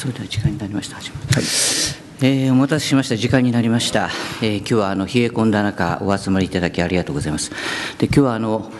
それでは時間になりました。はいえー、お待たせしました、時間になりました。えー、今日はあの冷え込んだ中、お集まりいただきありがとうございます。で今日はあの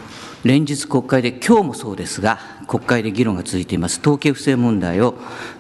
連日国会で、今日もそうですが、国会で議論が続いています、統計不正問題を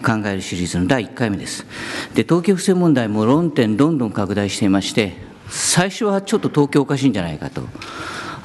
考えるシリーズの第1回目です。で統計不正問題も論点、どんどん拡大していまして、最初はちょっと統計おかしいんじゃないかと、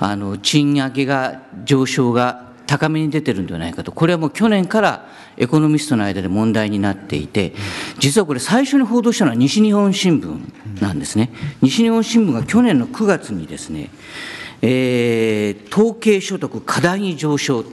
あの賃上げが、上昇が高めに出てるんではないかと、これはもう去年からエコノミストの間で問題になっていて、実はこれ、最初に報道したのは西日本新聞なんですね。西日本新聞が去年の9月にですね、えー、統計所得過大に上昇、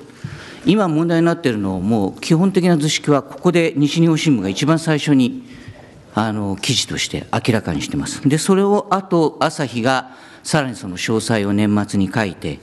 今問題になっているのを、もう基本的な図式は、ここで西日本新聞が一番最初にあの記事として明らかにしてます。で、それをあと朝日がさらにその詳細を年末に書いて、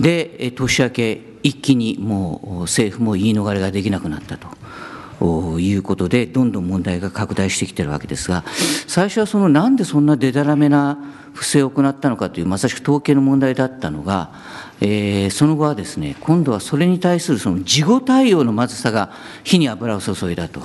で、年明け、一気にもう政府も言い逃れができなくなったということで、どんどん問題が拡大してきてるわけですが、最初はそのなんでそんなでたらめな不正を行ったのかという、まさしく統計の問題だったのが、えー、その後はですね、今度はそれに対するその事後対応のまずさが火に油を注いだと。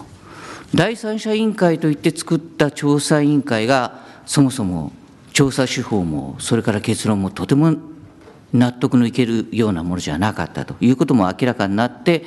第三者委員会といって作った調査委員会が、そもそも調査手法も、それから結論もとても納得のいけるようなものじゃなかったということも明らかになって、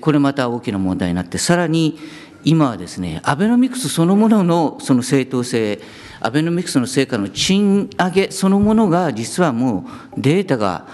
これまた大きな問題になって、さらに今はですね、アベノミクスそのもののその正当性、アベノミクスの成果の賃上げそのものが、実はもうデータが、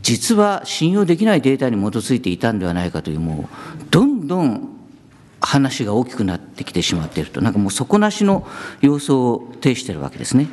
実は信用できないデータに基づいていたんではないかという、もうどんどん話が大きくなってきてしまっていると、なんかもう底なしの様相を呈しているわけですね。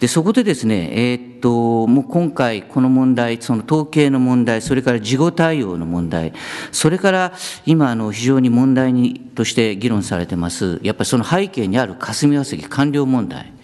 で、そこでですね、えー、っと、もう今回この問題、その統計の問題、それから事後対応の問題、それから今、あの、非常に問題にとして議論されてます、やっぱりその背景にある霞が関官僚問題。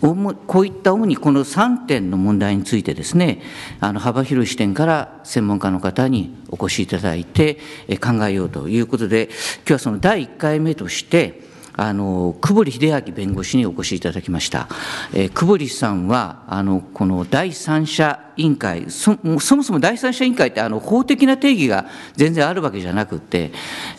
こういった主にこの3点の問題についてですね、あの幅広い視点から専門家の方にお越しいただいて考えようということで、今日はその第1回目として、あの久保利秀明弁護士にお越しいただきました。えー、久保利さんはあのこの第三者委員会そ、そもそも第三者委員会ってあの法的な定義が全然あるわけじゃなくて、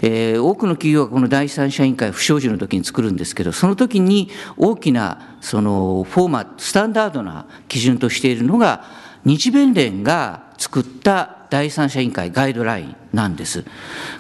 えー、多くの企業がこの第三者委員会不祥事の時に作るんですけど、その時に大きなそのフォーマット、スタンダードな基準としているのが、日弁連が作った第三者委員会ガイドラインなんです。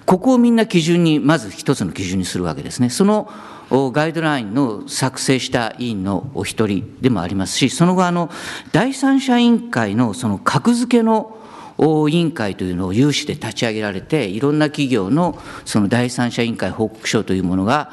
ここをみんな基準に、まず一つの基準にするわけですね。そのガイドラインの作成した委員のお一人でもありますし、その後、あの、第三者委員会のその格付けの委員会というのを有志で立ち上げられて、いろんな企業のその第三者委員会報告書というものが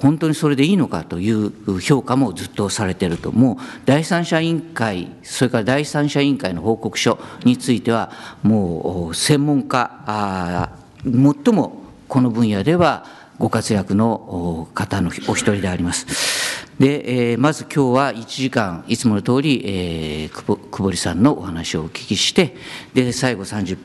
本当にそれでいいのかという評価もずっとされていると、もう第三者委員会、それから第三者委員会の報告書については、もう専門家、最もこの分野ではご活躍の方のお一人であります。で、えー、まず今日は1時間、いつもの通り、えー、久保さんのお話をお聞きして、で、最後30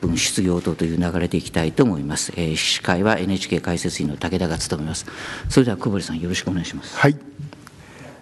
分質疑応答という流れでいきたいと思います。えー、司会は NHK 解説員の武田が務めます。それでは久保さん、よろしくお願いします。はい。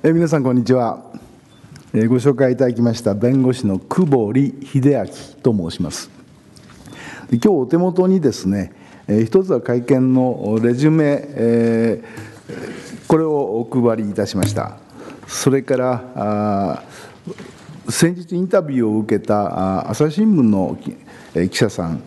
えー、皆さん、こんにちは。えー、ご紹介いただきました弁護士の久保利秀明と申します。今日お手元にですね、えー、一つは会見のレジュメ、えーこれをお配りいたしました。それから先日インタビューを受けた朝日新聞の記者さん、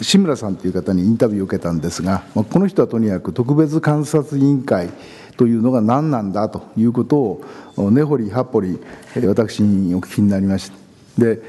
志村さんという方にインタビューを受けたんですが、この人はとにかく特別監察委員会というのが何なんだということを根掘り葉掘り私にお聞きになりました。で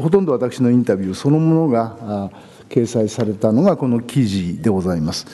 ほとんど私のインタビューそのものが掲載されたのがこの記事でございます。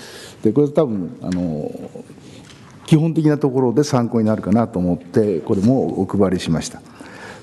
でこれ多分あの基本的なところで参考になるかなと思ってこれもお配りしました。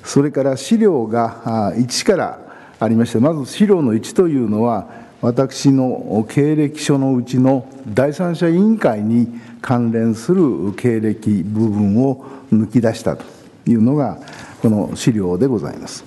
それから資料が1からありましてまず資料の1というのは私の経歴書のうちの第三者委員会に関連する経歴部分を抜き出したというのがこの資料でございます。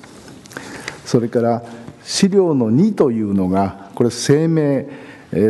それから資料の2というのがこれ声明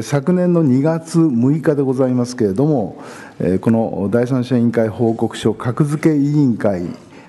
昨年の2月6日でございますけれどもこの第三者委員会報告書格付け委員会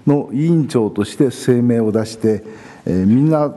の委員長として声明を出してみんな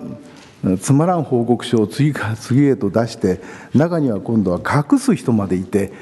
つまらん報告書を次から 次へと出して中には今度は隠す人までいて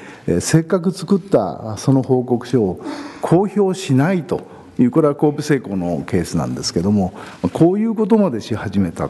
せっかく作ったその報告書を公表しないというこれは神戸製鋼のケースなんですけれどもこういうことまでし始めた。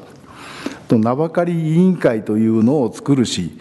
と名ばかり委員会というのを作るし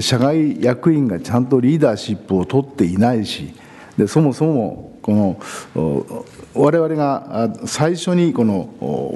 社外役員がちゃんとリーダーシップを取っていないしでそもそもこの我々が最初にこの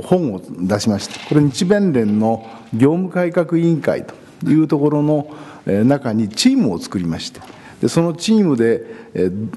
本を出しましたこれ日弁連の業務改革委員会というところの中にチームを作りましてでそのチームで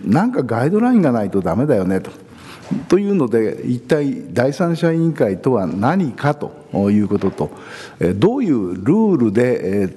何かガイドラインがないとダメだよねと。というので一体第三者委員会とは何かということとどういうルールで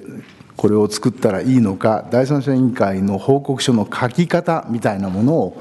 これを作ったらいいのか第三者委員会の報告書の書き方みたいなものを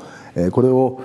これを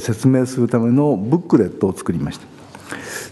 説明するためのブックレットを作りました。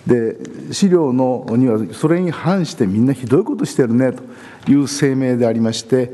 で資料のにはそれに反してみんなひどいことしてるねという声明でありまして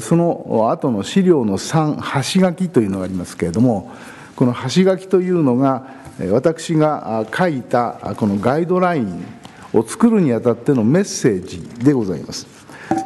その後の資料の3端書きというのがありますけれどもこの端書きというのが私が書いたこのガイドラインを作るにあたってのメッセージでございます。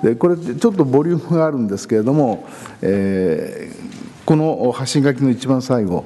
でこれちょっとボリュームがあるんですけれども、えーこの端書きの一番最後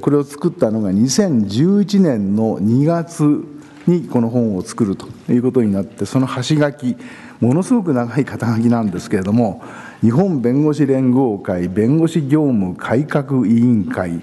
これを作ったのが2011年の2月にこの本を作るということになってその端書きものすごく長い肩書きなんですけれども日本弁護士連合会弁護士業務改革委員会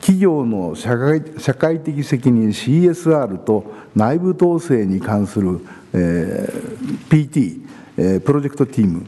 企業の社会社会的責任 CSR と内部統制に関する、えー、PT、え、プロジェクトチーム。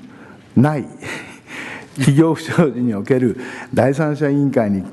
ない。企業不祥事における第三者委員会に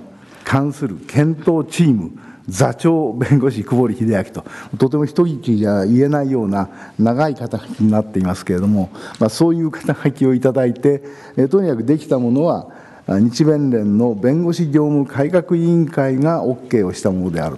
関する検討チーム。座長弁護士久保利秀明と。とても一息じゃ言えないような長い肩書きになっていますけれども、まあ、そういう肩書きをいただいてえとにかくできたものは日弁連の弁護士業務改革委員会が OK をしたものである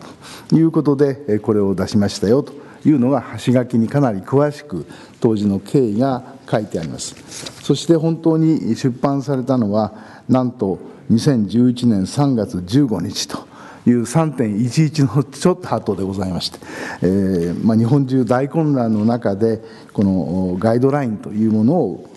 ということでこれを出しましたよと。いうのが端書きにかなり詳しく当時の経緯が書いてあります。そして本当に出版されたのはなんと2011年3月15日という3.11のちょっと後でございまして、えーまあ、日本中大混乱の中でこのガイドラインというものを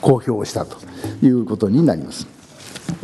公表したということになります。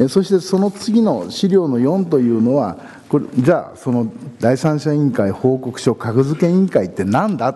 そしてその次の資料の4というのはこれじゃあその第三者委員会報告書格付け委員会って何だ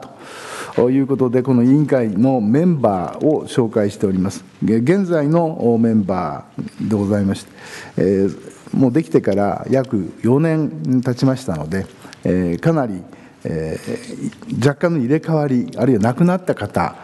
ということでこの委員会のメンバーを紹介しております。現在のメンバーでございまして、えー、もうできてから約4年経ちましたので、えー、かなり、えー、若干の入れ替わりあるいは亡くなった方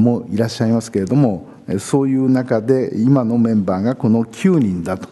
もいらっしゃいますけれどもそういう中で今のメンバーがこの9人だと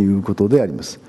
いうことであります。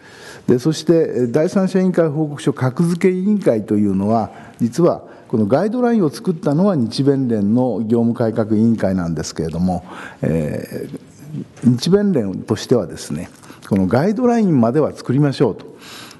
でそして第三者委員会報告書格付け委員会というのは実はこのガイドラインを作ったのは日弁連の業務改革委員会なんですけれども、えー、日弁連としてはですねこのガイドラインまでは作りましょうと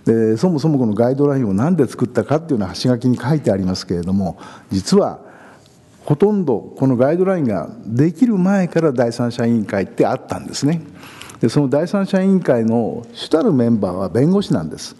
でそもそもこのガイドラインを何で作ったかっていうのは端書きに書いてありますけれども実はほとんどこのガイドラインができる前から第三者委員会ってあったんですね。でその第三者委員会の主たるメンバーは弁護士なんです。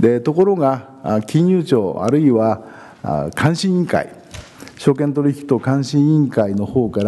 でところが金融庁あるいは監視委員会証券取引等監視委員会の方か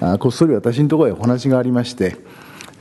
らこっそり私のところへお話がありまして、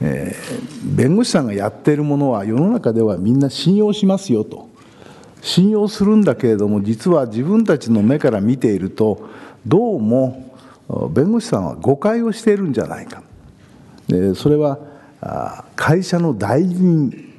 えー、弁護士さんがやっているものは世の中ではみんな信用しますよと。信用するんだけれども実は自分たちの目から見ているとどうも弁護士さんは誤解をしているんじゃないか。でそれは会社の代理人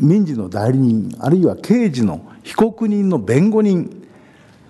民事の代理人あるいは刑事の被告人の弁護人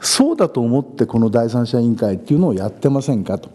そうだと思ってこの第三者委員会っていうのをやってませんかと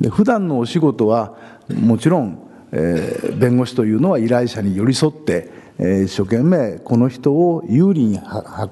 で普段のお仕事はもちろん、えー、弁護士というのは依頼者に寄り添って、えー、一生懸命この人を有利に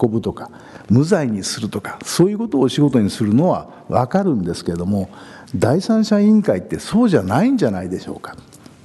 運ぶとか無罪にするとかそういうことをお仕事にするのは分かるんですけれども第三者委員会ってそうじゃないんじゃないでしょうか。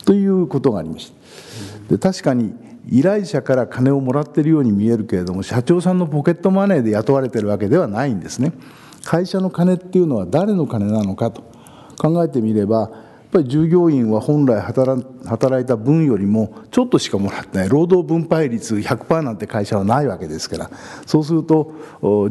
ということがありました。で確かに依頼者から金をもらっているように見えるけれども社長さんのポケットマネーで雇われているわけではないんですね。会社の金っていうのは誰の金なのかと。考えてみればやっぱり従業員は本来働いた分よりもちょっとしかもらってない。労働分配率100%なんて会社はないわけですから。そうすると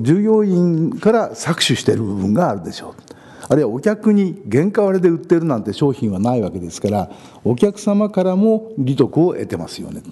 従業員から搾取している部分があるでしょう。あるいはお客に原価割れで売ってるなんて商品はないわけですからお客様からも利得を得てますよね。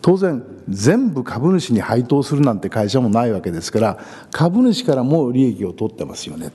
当然全部株主に配当するなんて会社もないわけですから株主からも利益を取ってますよね。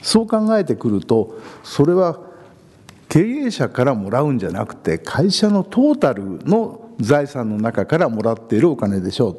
そう考えてくるとそれは経営者からもらうんじゃなくて会社のトータルの財産の中からもらっているお金でしょう。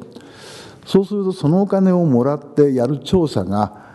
そうするとそのお金をもらってやる調査が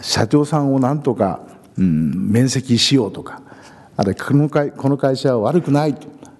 社長さんをなんとか、うん、面積しようとかあるいはこの会この会社は悪くない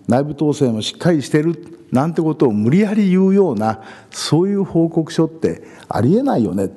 内部統制もしっかりしてるなんてことを無理やり言うようなそういう報告書ってありえないよね。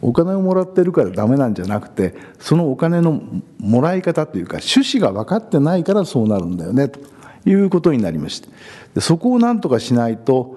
お金をもらってるからダメなんじゃなくてそのお金のもらい方というか趣旨が分かってないからそうなるんだよねということになりまして。でそこをなんとかしないと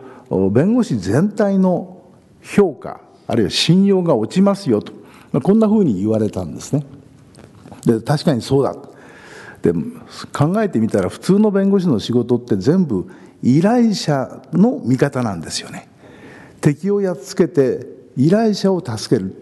弁護士全体の評価あるいは信用が落ちますよと。まこんなふうに言われたんですね。で確かにそうだ。で考えてみたら普通の弁護士の仕事って全部依頼者の味方なんですよね。敵をやっつけて依頼者を助ける。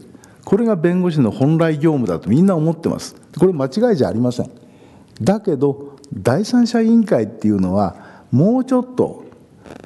これが弁護士の本来業務だとみんな思ってます。これ間違いじゃありません。だけど第三者委員会っていうのはもうちょっと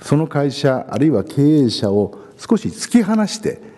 その会社あるいは経営者を少し突き放して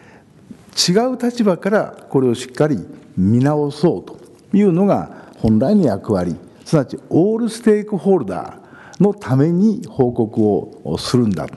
違う立場からこれをしっかり見直そうというのが本来の役割。すなわちオールステークホルダーのために報告をするんだ。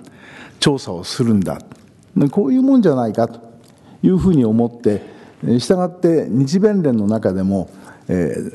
調査をするんだ。こういうもんじゃないかというふうに思ってしたがって日弁連の中でも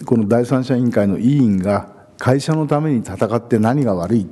この第三者委員会の委員が会社のために戦って何が悪い、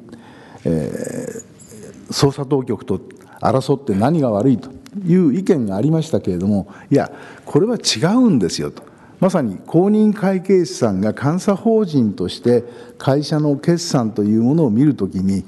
捜査当局と争って何が悪いという意見がありましたけれどもいやこれは違うんですよと。まさに公認会計士さんが監査法人として会社の決算というものを見るときに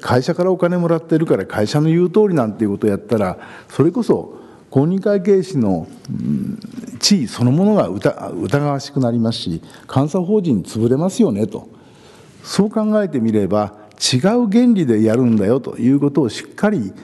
会社からお金もらってるから会社の言う通りなんていうことをやったらそれこそ公認会計士の地位そのものが疑わしくなりますし監査法人潰れますよねと。そう考えてみれば違う原理でやるんだよということをしっかり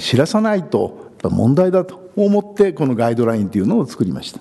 知らさないと問題だと思ってこのガイドラインというのを作りました。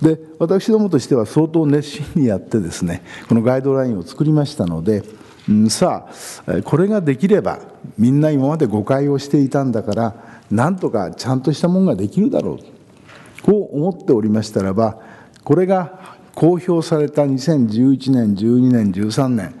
で私どもとしては相当熱心にやってですねこのガイドラインを作りましたので、うん、さあこれができればみんな今まで誤解をしていたんだからなんとかちゃんとしたものができるだろうこう思っておりましたらばこれが公表された2011年12年13年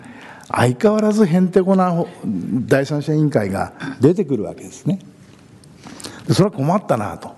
相変わらずへんてこな第三者委員会が出てくるわけですねそれは困ったなと。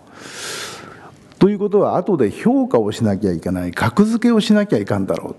ということは後で評価をしなきゃいけない格付けをしなきゃいかんだろ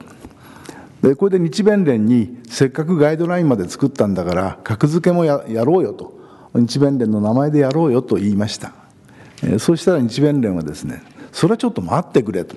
う。でこれで日弁連にせっかくガイドラインまで作ったんだから格付けもやろうよと。日弁連の名前でやろうよと言いました、えそうしたら日弁連はですねそれはちょっと待ってくれと。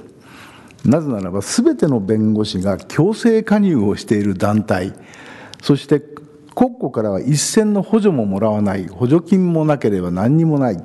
なぜならば全ての弁護士が強制加入をしている団体そして国庫からは一銭の補助ももらわない補助金もなければ何にもない。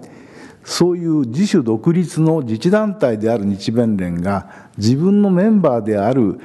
そういう自主独立の自治団体である日弁連が自分のメンバーである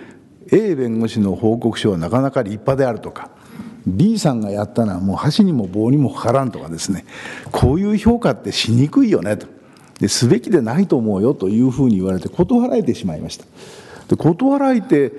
A 弁護士の報告書はなかなか立派であるとか B さんがやったのはもう箸にも棒にもかからんとかですね。こういう評価ってしにくいよねと。ですべきでないと思うよというふうに言われて断られてしまいました。で断られて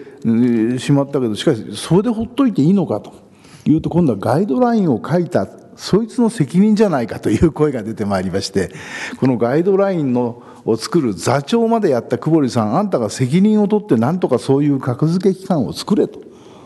しまったけどしかしそれでほっといていいのかと。いうと今度はガイドラインを書いたそいつの責任じゃないかという声が出てまいりまして このガイドラインのを作る座長までやった久保里さんあんたが責任を取ってなんとかそういう格付け機関を作れと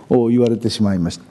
言われてしまいました。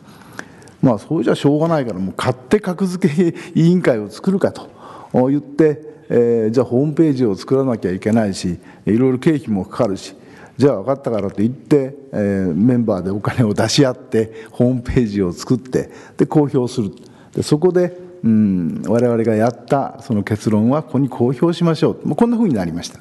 まあそうじゃしょうがないからもう勝手格付け委員会を作るかと言って、えー、じゃあホームページを作らなきゃいけないしいろいろ経費もかかるしじゃあ分かったからと言って、えー、メンバーでお金を出し合ってホームページを作ってで公表するでそこで、うん、我々がやったその結論はここに公表しましょう、まあ、こんなふうになりました。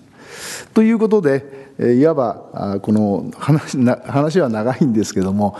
ということで、いわばこの話話は長いんですけども、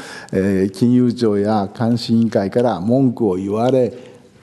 金融庁や監視委員会から文句を言われ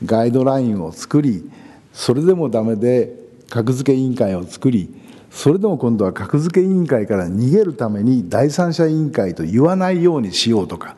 ガイドラインを作りそれでもダメで格付け委員会を作りそれでも今度は格付け委員会から逃げるために第三者委員会と言わないようにしようとか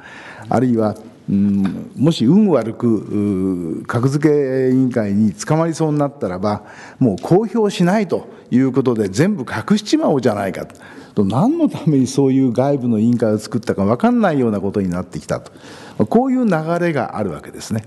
あるいはうんもし運悪く格付け委員会に捕まりそうになったらばもう公表しないということで全部隠しちまおうじゃないかと何のためにそういう外部の委員会を作ったか分かんないようなことになってきたとこういう流れがあるわけですね。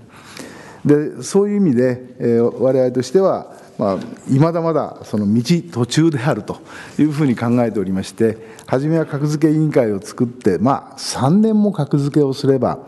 でそういう意味で、えー、我々としてはまあ、未だまだその道途中であるというふうに考えておりまして初めは格付け委員会を作って、まあ、3年も格付けをすれば、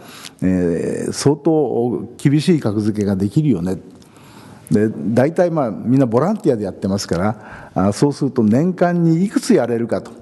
えー、相当厳しい格付けができるよね。で大体まあみんなボランティアでやってますからあそうすると年間にいくつやれるかと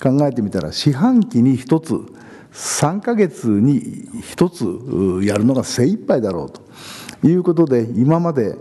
考えてみたら四半期に1つ3ヶ月に1つやるのが精一杯だろうと。いうことで今まで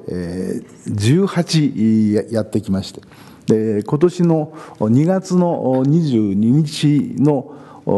18やってきましてで今年の2月の22日の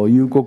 有国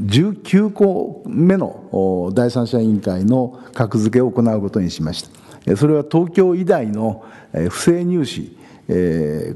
19個目の第三者委員会の格付けを行うことにしました。それは東京医大の不正入試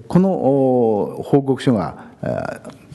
この報告書が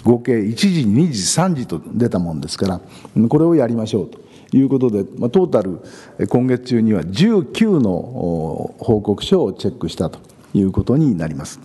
合計1時2時3時と出たもんですからこれをやりましょうと。いうことで、まあ、トータル今月中には19の報告書をチェックしたということになります。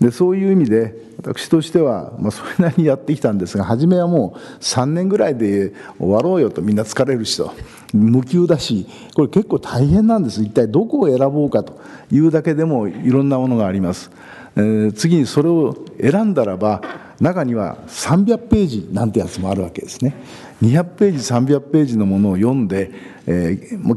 でそういう意味で私としては、まあ、それなりにやってきたんですが初めはもう3年ぐらいで終わろうよとみんな疲れるしと無給だしこれ結構大変なんです。一体どこを選ぼうかというだけでもいろんなものがあります、えー、次にそれを選んだらば中には300ページなんてやつもあるわけですね。200ページ300ページのものを読んで、えー、もう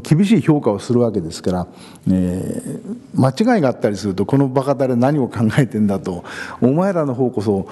厳しい評価をするわけですから、えー、間違いがあったりするとこのバカだれ何を考えてんだとお前らの方こそ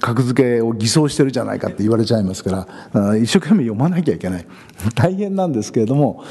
格付けを偽装してるじゃないかって言われちゃいますから一生懸命読まなきゃいけない大変なんですけれども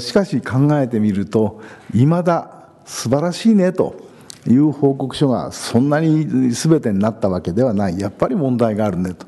しかし考えてみるといまだ素晴らしいねと。いう報告書がそんなに全てになったわけではない。やっぱり問題があるねと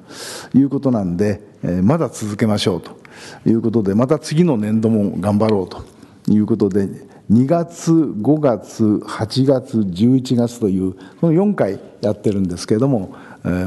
いうことなんで、えまだ続けましょうと。いうことでまた次の年度も頑張ろうということで2月5月8月11月というこの4回やってるんですけれども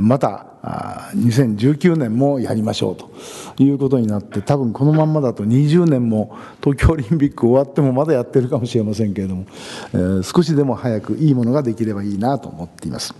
また2019年もやりましょうということになって多分このまんまだと20年も東京オリンピック終わってもまだやってるかもしれませんけれども、えー、少しでも早くいいものができればいいなと思っています。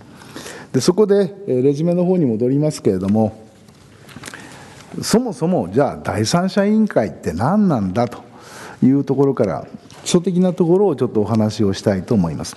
でそこでレジュメの方に戻りますけれどもそもそもじゃあ第三者委員会って何なんだというところから基礎的なところをちょっとお話をしたいと思います。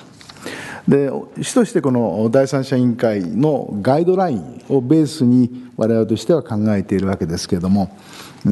で主としてこの第三者委員会のガイドラインをベースに我々としては考えているわけですけれども、う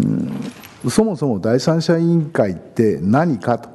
ん、そもそも第三者委員会って何かと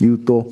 いうと、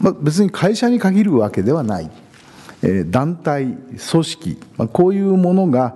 まあ、別に会社に限るわけではない、えー、団体組織、まあ、こういうものが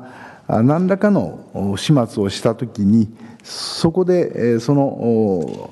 何らかの始末をしたときにそこでその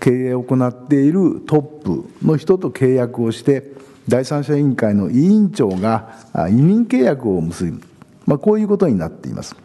経営を行っているトップの人と契約をして第三者委員会の委員長が委任契約を結ぶ、まあ、こういうことになっています。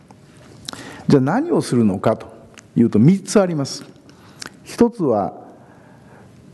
じゃあ何をするのかというと3つあります。一つは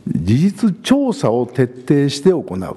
事実調査を徹底して行う。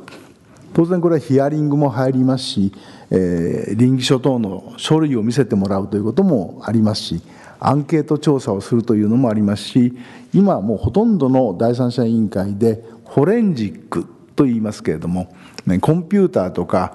当然これはヒアリングも入りますし、えー、臨機書等の書類を見せてもらうということもありますしアンケート調査をするというのもありますし今もうほとんどの第三者委員会でフォレンジックと言いますけれども、コンピューターとか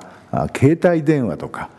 携帯電話とか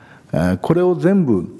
これを全部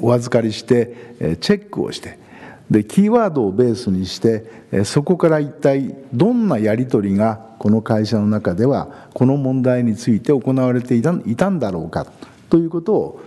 お預かりしてチェックをしてでキーワードをベースにしてそこから一体どんなやり取りがこの会社の中ではこの問題について行われていたいたんだろうかということを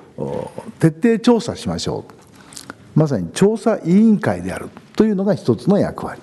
徹底調査しましょう。まさに調査委員会であるというのが一つの役割。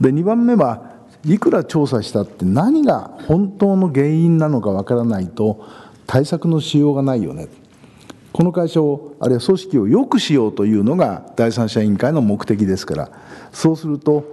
で2番目はいくら調査したって何が本当の原因なのかわからないと対策のしようがないよね。この会社をあるいは組織を良くしようというのが第三者委員会の目的ですから。そうすると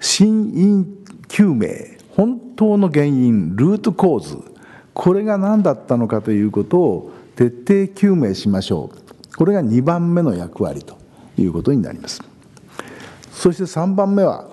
真因究明本当の原因ルート構図これが何だったのかということを徹底究明しましょう。これが2番目の役割ということになります。そして3番目は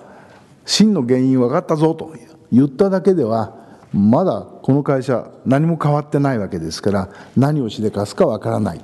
真の原因分かったぞと言っただけではまだこの会社何も変わってないわけですから何をしでかすかわからない。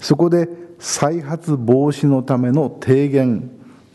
そこで再発防止のための提言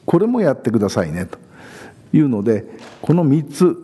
これもやってくださいねと。いうのでこの3つ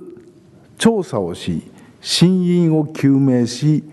調査をし真因を究明し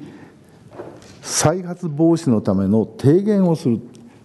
再発防止のための提言をする。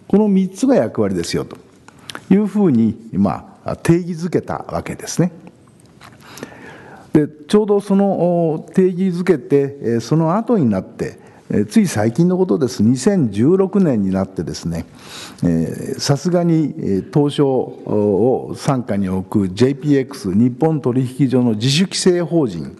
この3つが役割ですよと。いうふうに、まあ、定義づけたわけですね。でちょうどその定義づけてその後になってつい最近のことです2016年になってですねさすがに東証を傘下に置く JPX 日本取引所の自主規制法人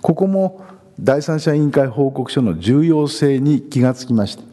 ここも第三者委員会報告書の重要性に気がつきました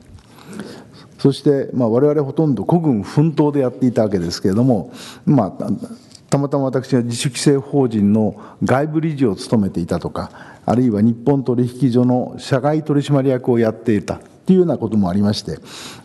そして、まあ、我々ほとんど孤軍奮闘でやっていたわけですけれども、まあ、たまたま私が自主規制法人の外部理事を務めていたとかあるいは日本取引所の社外取締役をやっていたというようなこともありまして、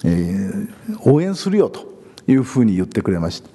えー、応援するよというふうに言ってくれました、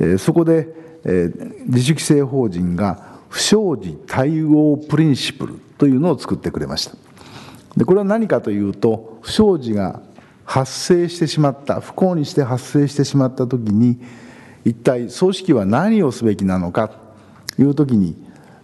えー、そこで、えー、自主規制法人が不祥事対応プリンシプルというのを作ってくれました。でこれは何かというと不祥事が発生してしまった不幸にして発生してしまった時に一体組織は何をすべきなのかという時に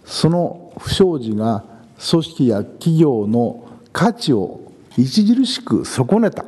その不祥事が組織や企業の価値を著しく損ねた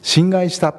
侵害した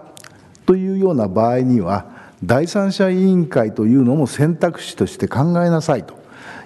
というような場合には第三者委員会というのも選択肢として考えなさいと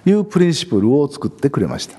いうプリンシプルを作ってくれました。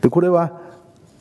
でこれは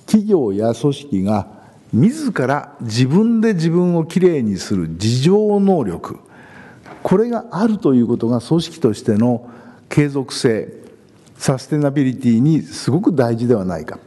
企業や組織が自ら自分で自分をきれいにする自浄能力。これがあるということが組織としての継続性サステナビリティにすごく大事ではないか。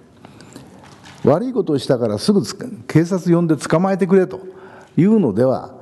悪いことをしたからすぐ警察呼んで捕まえてくれというのでは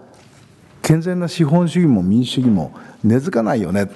健全な資本主義も民主主義も根付かないよね。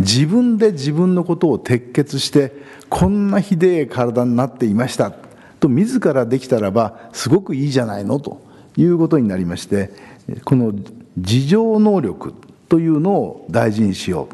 自分で自分のことを徹結してこんなひでえ体になっていました。と自らできたらばすごくいいじゃないのということになりましてこの自浄能力というのを大事にしよ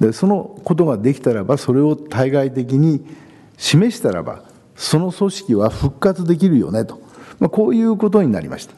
う。でそのことができたらばそれを対外的に示したらばその組織は復活できるよねと、まあ、こういうことになりました。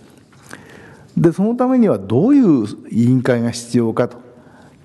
でそのためにはどういう委員会が必要かと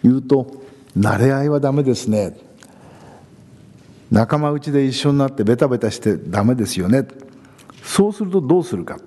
いうと慣れ合いはダメですね。仲間内で一緒になってベタベタしてダメですよね。そうするとどうするか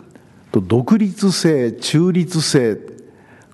と独立性中立性。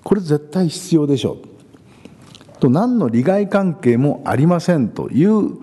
これ絶対必要でしょう。と何の利害関係もありませんという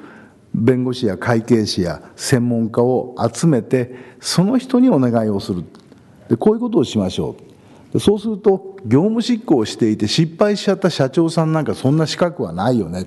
弁護士や会計士や専門家を集めてその人にお願いをする。でこういうことをしましょう。そうすると業務執行をしていて失敗しちゃった社長さんなんかそんな資格はないよね。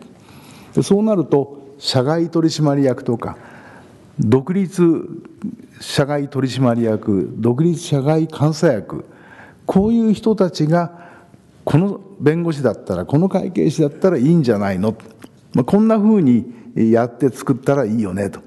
でそうなると社外取締役とか独立社外取締役独立社外監査役こういう人たちがこの弁護士だったらこの会計士だったらいいんじゃないの、まあ、こんなふうにやって作ったらいいよねと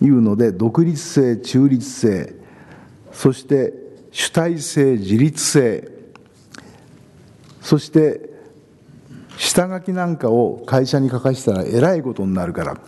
いうので独立性中立性そして主体性自立性そして下書きなんかを会社に書かせたらえらいことになるから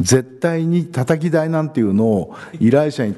絶対に叩き台なんていうのを依頼者に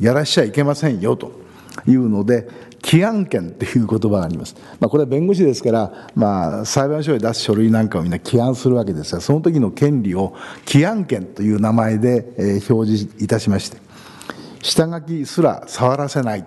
やらしちゃいけませんよと。いうので起案権という言葉があります、まあ、これは弁護士ですから、まあ、裁判所へ出す書類なんかをみんな起案するわけですがその時の権利を起案権という名前で、えー、表示いたしまして下書きすら触らせない。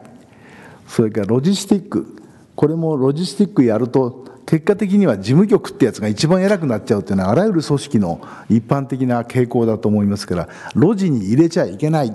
それからロジスティック。これもロジスティックやると結果的には事務局ってやつが一番偉くなっちゃうっていうのはあらゆる組織の一般的な傾向だと思いますからロジに入れちゃいけない。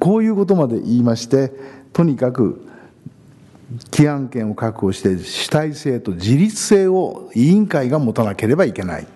こういうことまで言いましてとにかく起案権を確保して主体性と自立性を委員会が持たなければいけない。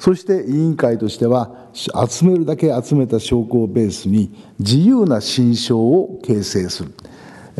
そして委員会としては集めるだけ集めた証拠をベースに自由な心証を形成する。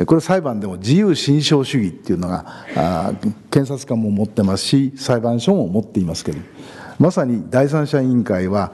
これ裁判でも自由心証主義っていうのが検察官も持ってますし裁判所も持っていますけどまさに第三者委員会は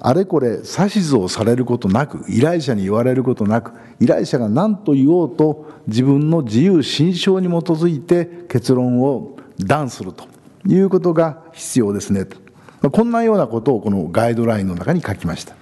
あれこれ指図をされることなく依頼者に言われることなく依頼者が何と言おうと自分の自由心証に基づいて結論を断するということが必要ですねと。こんなようなことをこのガイドラインの中に書きました。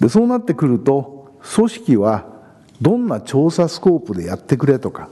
でそうなってくると組織はどんな調査スコープでやってくれとか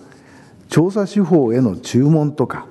調査手法への注文とか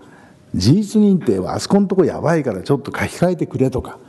事実認定はあそこのとこやばいからちょっと書き換えてくれとか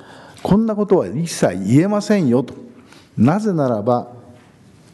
こんなことは一切言えませんよと。なぜならば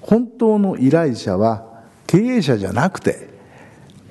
本当の依頼者は経営者じゃなくて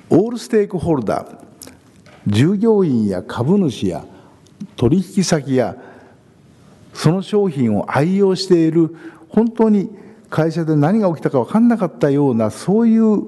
オールステークホルダー従業員や株主や取引先やその商品を愛用している本当に会社で何が起きたか分かんなかったようなそういう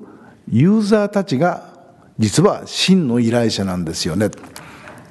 ユーザーたちが実は真の依頼者なんですよね。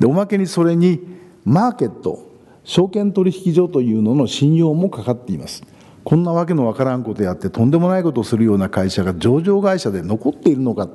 でおまけにそれにマーケット証券取引所というのの信用もかかっています。こんなわけのわからんことやってとんでもないことをするような会社が上場会社で残っているのか。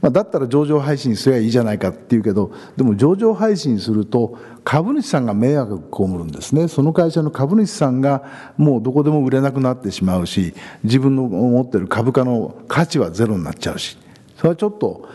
まあ、だったら上場配信すればいいじゃないかっていうけどでも上場配信すると株主さんが迷惑を被るんですねその会社の株主さんがもうどこでも売れなくなってしまうし自分の持ってる株価の価値はゼロになっちゃうしそれはちょっと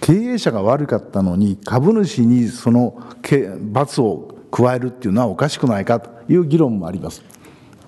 経営者が悪かったのに株主にその罰を加えるっていうのはおかしくないかという議論もあります。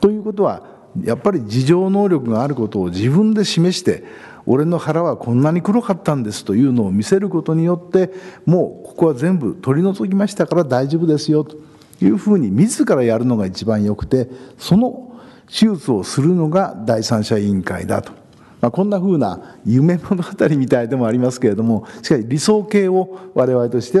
ということはやっぱり自浄能力があることを自分で示して俺の腹はこんなに黒かったんですというのを見せることによってもうここは全部取り除きましたから大丈夫ですよと。いうふうに自らやるのが一番よくてその手術をするのが第三者委員会だと、まあ、こんなふうな夢物語みたいでもありますけれどもしかし理想形を我々として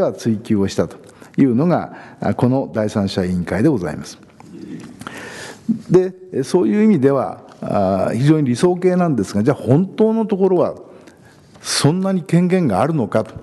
は追求をしたと。いうのがこの第三者委員会でございます。でそういう意味では非常に理想形なんですがじゃあ本当のところはそんなに権限があるのかと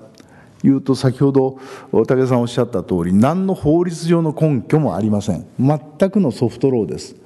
いうと先ほど武さんおっしゃった通り何の法律上の根拠もありません。全くのソフトローです。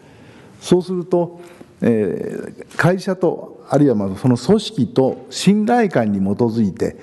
そうすると、えー、会社とあるいはまあその組織と信頼感に基づいて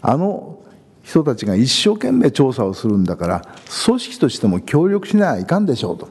あの人たちが一生懸命調査をするんだから組織としても協力しないかんでしょうと。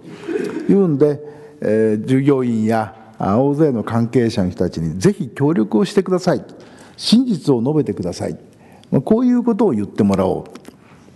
いうんで、えー、従業員や大勢の関係者の人たちにぜひ協力をしてください。真実を述べてください。こういうことを言ってもらお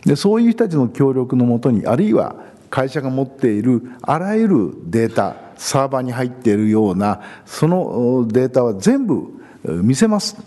う。でそういう人たちの協力のもとにあるいは会社が持っているあらゆるデータサーバーに入っているようなそのデータは全部見せます。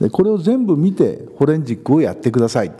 でこれを全部見てフォレンジックをやってください。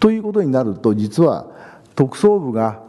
ということになると実は特捜部が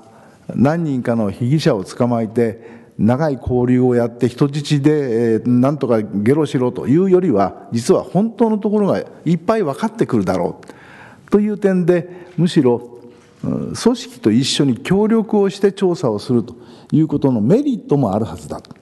何人かの被疑者を捕まえて長い交流をやって人質で、えー、なんとかゲロしろというよりは実は本当のところがいっぱい分かってくるだろう。という点でむしろ組織と一緒に協力をして調査をするということのメリットもあるはずだと。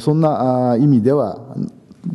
そんな意味では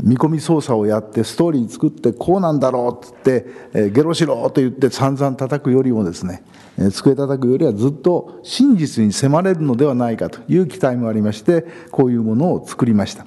見込み捜査をやってストーリー作ってこうなんだろうっつってゲロしろと言って散々叩くよりもですね机叩くよりはずっと真実に迫れるのではないかという期待もありましてこういうものを作りました。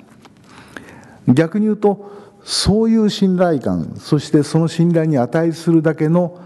逆に言うとそういう信頼感そしてその信頼に値するだけの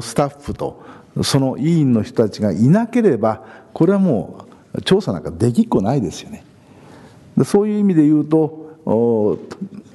スタッフとその委員の人たちがいなければこれはもう調査なんかできっこないですよね。そういう意味で言うと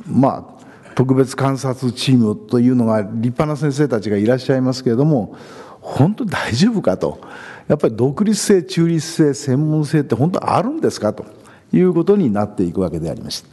まあ特別観察チームというのが立派な先生たちがいらっしゃいますけれども本当に大丈夫かと。やっぱり独立性中立性専門性って本当あるんですかと。いうことになっていくわけであります、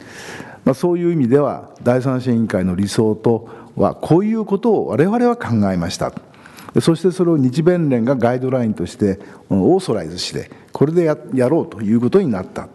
まあ、そういう意味では第三者委員会の理想とはこういうことを我々は考えました。そしてそれを日弁連がガイドラインとしてオーソライズしてこれでややろうということになった。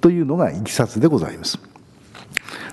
というのがいきさつでございます。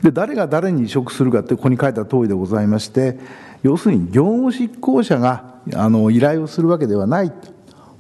で誰が誰に移植するかってここに書いた通りでございまして要するに業務執行者があの依頼をするわけではない。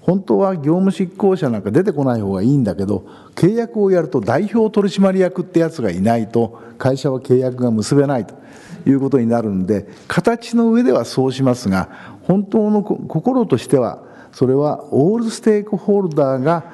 本当は業務執行者なんか出てこない方がいいんだけど契約をやると代表取締役ってやつがいないと会社は契約が結べないということになるんで形の上ではそうしますが本当の心としてはそれはオールステークホルダーが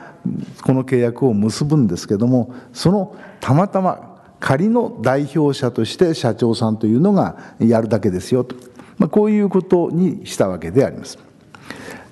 この契約を結ぶんですけどもそのたまたま仮の代表者として社長さんというのがやるだけですよとまあ、こういうことにしたわけであります。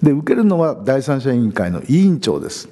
で受けるのは第三者委員会の委員長です。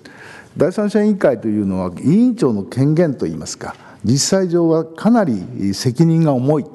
第三者委員会というのは委員長の権限といいますか実際上はかなり責任が重い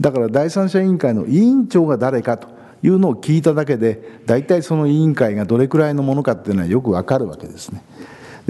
だから第三者委員会の委員長が誰かというのを聞いただけで大体その委員会がどれくらいのものかっていうのはよくわかるわけですね。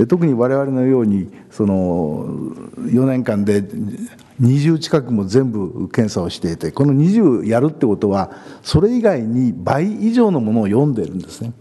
で特に我々のようにその4年間で20近くも全部検査をしていてこの20やるってことはそれ以外に倍以上のものを読んでるんですね。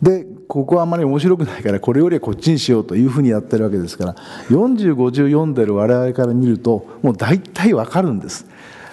でここはあまり面白くないからこれよりはこっちにしようというふうにやってるわけですから4050読んでる我々から見るともう大体わかるんです。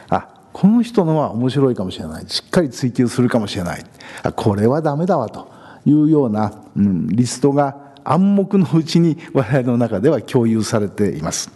あこの人のは面白いかもしれない。しっかり追求するかもしれない。あこれはダメだわというような、うん、リストが暗黙のうちに我々の中では共有されています。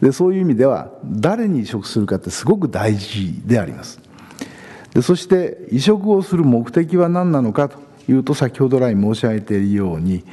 でそういう意味では誰に移植するかってすごく大事であります。でそして移植をする目的は何なのかというと先ほど来申し上げているように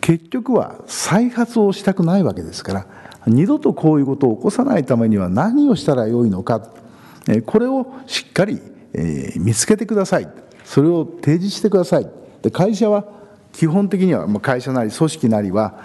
結局は再発をしたくないわけですから二度とこういうことを起こさないためには何をしたらよいのかこれをしっかり見つけてください。それを提示してください。で会社は基本的には会社なり組織なりは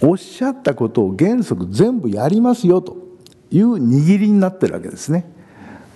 おっしゃったことを原則全部やりますよという握りになってるわけですね。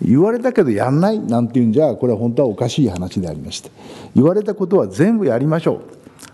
言われたけどやんないなんていうんじゃこれは本当はおかしい話でありまして。言われたことは全部やりましょう。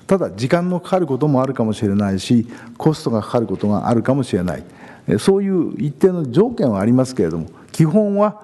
ただ時間のかかることもあるかもしれないしコストがかかることがあるかもしれない。そういう一定の条件はありますけれども基本は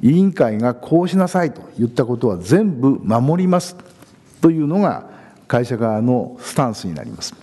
委員会がこうしなさいと言ったことは全部守りますというのが会社側のスタンスになります。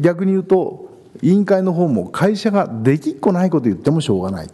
逆に言うと委員会の方も会社ができっこないこと言ってもしょうがない。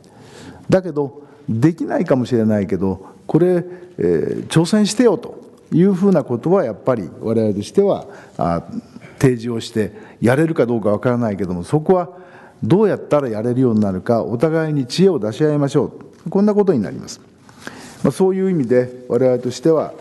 だけどできないかもしれないけどこれ、えー、挑戦してよというふうなことはやっぱり我々としてはあ提示をしてやれるかどうかわからないけどもそこはどうやったらやれるようになるかお互いに知恵を出し合いましょう。こんなことになります、まあ、そういう意味で我々としては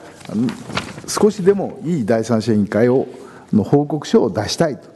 少しでもいい第三者委員会をの報告書を出したいと、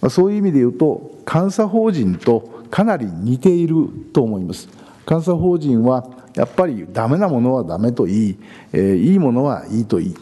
まあ、そういう意味で言うと監査法人とかなり似ていると思います。監査法人はやっぱりダメなものはダメといい、えー、いいものはいいといい。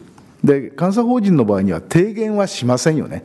で監査法人の場合には提言はしませんよね、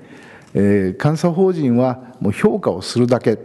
えー、監査法人はもう評価をするだけ。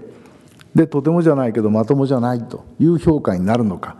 でとてもじゃないけどまともじゃないという評価になるのか。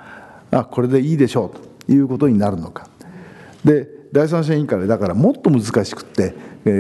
あこれでいいでしょうということになるのか。で第三者委員会だからもっと難しくって、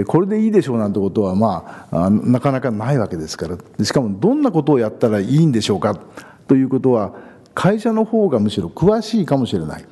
これでいいでしょうなんてことはまあなかなかないわけですから。しかもどんなことをやったらいいんでしょうかということは会社の方がむしろ詳しいかもしれない。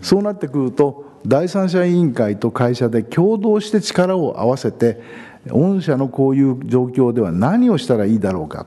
そうなってくると第三者委員会と会社で共同して力を合わせて御社のこういう状況では何をしたらいいだろうか。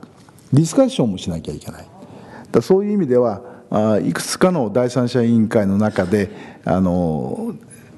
ディスカッションもしなきゃいけない。だそういう意味ではいくつかの第三者委員会の中であの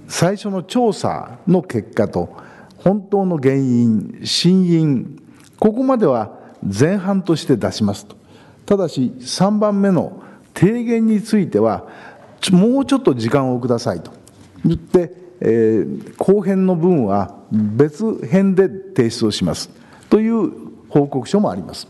最初の調査の結果と本当の原因真因ここまでは前半として出しますと。ただし3番目の提言についてはもうちょっと時間をくださいと。言って、えー、後編の分は別編で提出をします。という報告書もあります。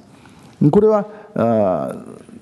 これはあ、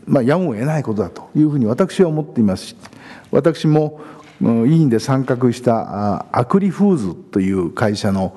まあ、やむを得ないことだというふうに私は思っていますし私も委員で参画したアクリフーズという会社の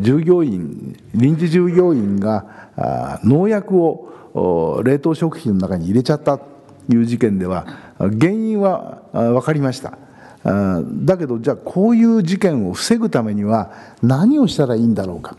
従業員臨時従業員が農薬を冷凍食品の中に入れちゃったという事件では原因は分かりました。だけどじゃあこういう事件を防ぐためには何をしたらいいんだろうか。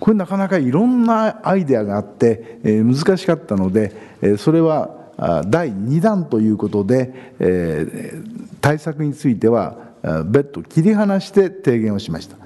これなかなかいろんなアイデアがあって難しかったのでそれは第2弾ということで対策については別途切り離して提言をしました。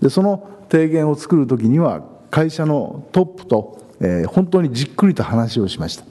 でその提言を作る時には会社のトップとえー、本当にじっくりと話をしました。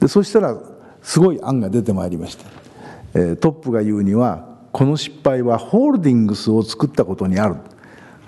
でそしたらすごい案が出てまいりました、えー、トップが言うにはこの失敗はホールディングスを作ったことにある。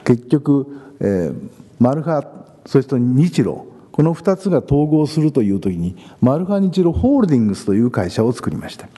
結局、えー、マルハそして日露この2つが統合するという時にマルハニチロホールディングスという会社を作りました。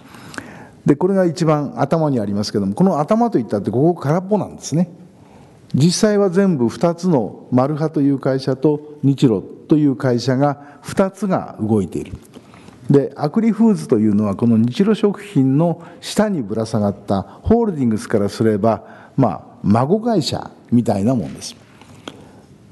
でこれが一番頭にありますけどもこの頭といったってここ空っぽなんですね。実際は全部2つのマルハという会社と日露という会社が2つが動いている。でアクリフーズというのはこの日露食品の下にぶら下がったホールディングスからすればまあ孫会社みたいなもんです。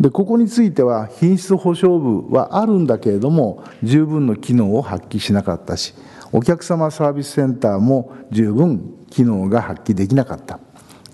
でここについては品質保証部はあるんだけれども十分の機能を発揮しなかったしお客様サービスセンターも十分機能が発揮できなかった。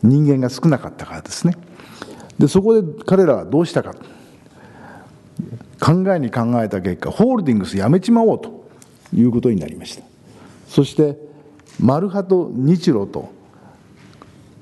人間が少なかったからですね。でそこで彼らはどうしたか。考えに考えた結果ホールディングスやめちまおうということになりました。そしてマルハと日露と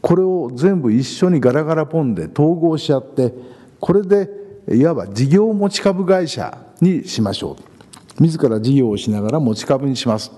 これを全部一緒にガラガラポンで統合し合ってこれでいわば事業持ち株会社にしましょう。自ら事業をしながら持ち株にします。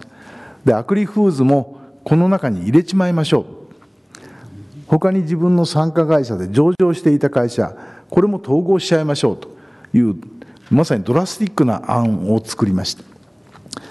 でアクリフーズもこの中に入れちまいましょう。他に自分の参加会社で上場していた会社これも統合しちゃいましょう。というまさにドラスティックな案を作りました。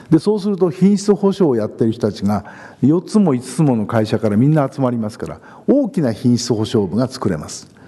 でそうすると品質保証をやっている人たちが4つも5つもの会社からみんな集まりますから大きな品質保証部が作れます。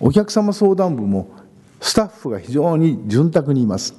お客様相談部もスタッフが非常に潤沢にいます。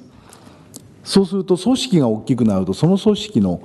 そうすると組織が大きくなるとその組織の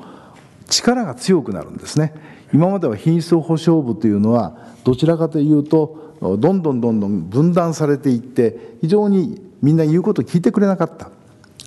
力が強くなるんですね。今までは品質保証部というのはどちらかというとどんどんどんどん分断されていって非常にみんな言うことを聞いてくれなかった。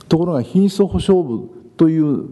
ところが品質保証部という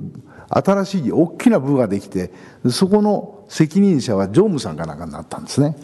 新しい大きな部ができてそこの責任者は常務さんかなんかになったんですね。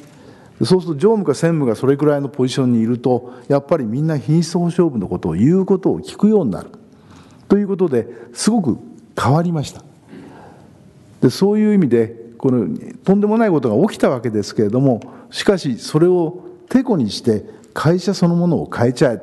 そうすると常務か専務がそれくらいのポジションにいるとやっぱりみんな品質保証部のことを言うことを聞くようになる。ということですごく変わりました。でそういう意味でこのとんでもないことが起きたわけですけれどもしかしそれをてこにして会社そのものを変えちゃえ。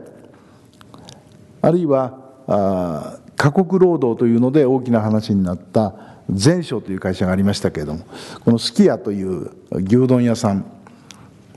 あるいはあ過酷労働というので大きな話になった全商という会社がありましたけれどもこのすき家という牛丼屋さん。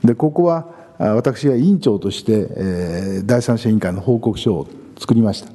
でここは私が委員長として、えー、第三者委員会の報告書を作りました。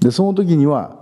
でその時には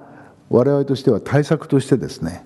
我々としては対策としてですね、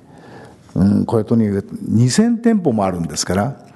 うん、これとにかく2000店舗もあるんですから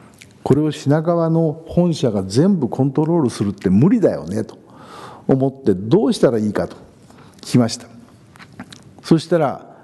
これを品川の本社が全部コントロールするって無理だよねと思ってどうしたらいいかと聞きました。そしたら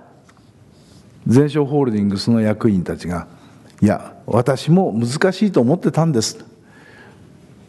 全商ホールディングスの役員たちが「いや私も難しいと思ってたんです」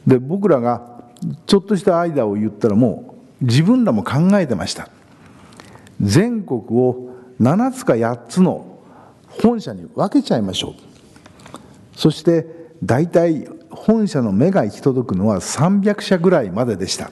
で僕らがちょっとしたアイデアを言ったらもう自分らも考えてました。全国を7つか8つの本社に分けちゃいましょう。そして大体本社の目が行き届くのは300社ぐらいまででした。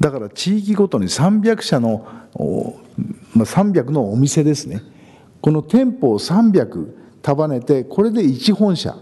だから地域ごとに300社のまあ、300のお店ですね。この店舗を300束ねてこれで1本社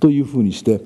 というふうにして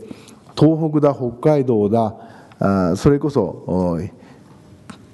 東北だ北海道だそれこそ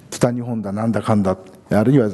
北日本だなんだかんだあるいは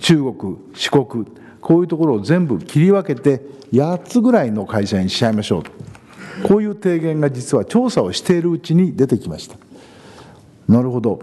中国四国こういうところを全部切り分けて8つぐらいの会社にしちゃいましょう。とこういう提言が実は調査をしているうちに出てきました。なるほど。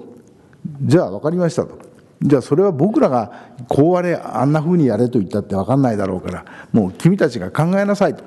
じゃあ分かりましたと。じゃあそれは僕らがこうあれあんなふうにやれと言ったって分かんないだろうからもう君たちが考えなさいと。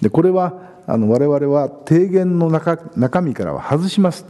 でこれはあの我々は提言の中中身からは外します。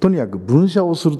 とにかく分社をする。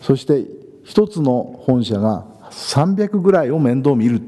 そして一つの本社が300ぐらいを面倒見る。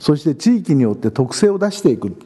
そして地域によって特性を出していく。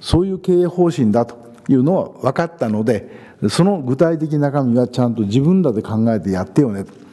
そういう経営方針だというのは分かったのでその具体的中身はちゃんと自分らで考えてやってよねと。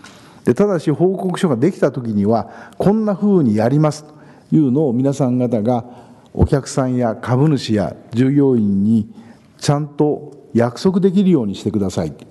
でただし報告書ができた時にはこんなふうにやりますというのを皆さん方がお客さんや株主や従業員にちゃんと約束できるようにしてくださいと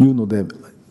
いうので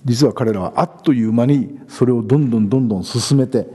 実は彼らはあっという間にそれをどんどんどんどん進めて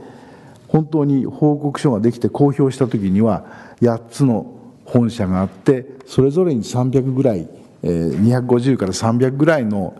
本当に報告書ができて公表した時には8つの本社があってそれぞれに300ぐらい250から300ぐらいの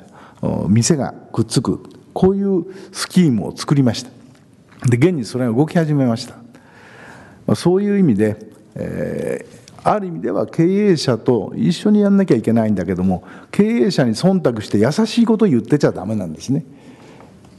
店がくっつくこういうスキームを作りました。で現にそれが動き始めました、まあ、そういう意味で、えー、ある意味では経営者と一緒にやんなきゃいけないんだけども経営者に忖度して優しいことを言ってちゃダメなんですね。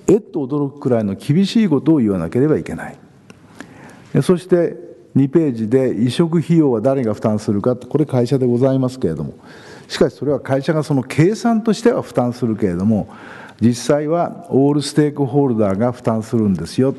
えっと驚くくらいの厳しいことを言わなければいけない。そして2ページで移植費用は誰が負担するかこれ会社でございますけれども。しかしそれは会社がその計算としては負担するけれども実際はオールステークホルダーが負担するんですよ。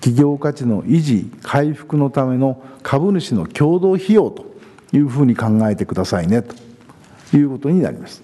企業価値の維持回復のための株主の共同費用というふうに考えてくださいね。ということになります。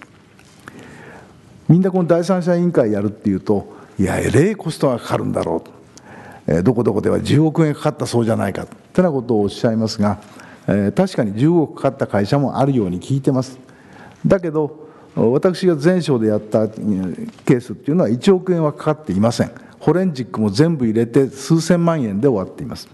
みんなこの第三者委員会やるっていうといやえれいコストがかかるんだろうと。えどこどこでは10億円かかったそうじゃないか。ってなことをおっしゃいますが、え確かに10億かかった会社もあるように聞いてます。だけど私が前章でやったケースっていうのは1億円はかかっていません。フォレンジックも全部入れて数千万円で終わっています。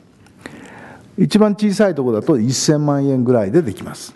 一番小さいところだと1000万円ぐらいでできます。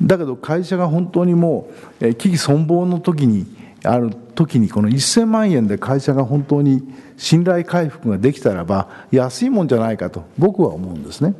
だけど会社が本当にもう危機存亡の時にある時にこの1000万円で会社が本当に信頼回復ができたらば安いもんじゃないかと僕は思うんですね。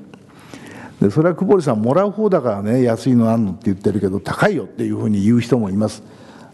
でそれは久保利さんもらう方だからね安いのあんのって言ってるけど高いよっていうふうに言う人もいます。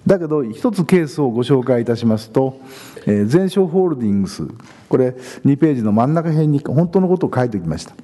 だけど一つケースをご紹介いたしますと、えー、全商ホールディングス。これ2ページの真ん中辺に本当のことを書いておきました。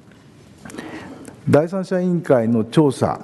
第三者委員会の調査。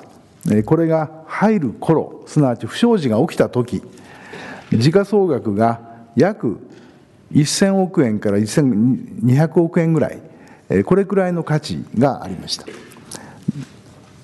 これが入る頃すなわち不祥事が起きた時時価総額が約1000億円から1200億円ぐらい。これくらいの価値がありました。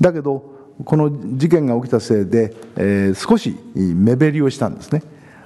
だけどこの事件が起きたせいで、えー、少し目減りをしたんですね。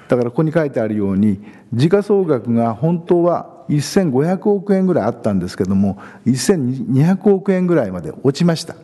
だからここに書いてあるように時価総額が本当は1500億円ぐらいあったんですけども1200億円ぐらいまで落ちました。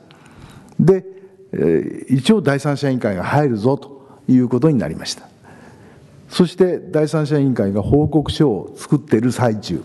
で、えー、一応第三者委員会が入るぞということになりました。そして第三者委員会が報告書を作っている最中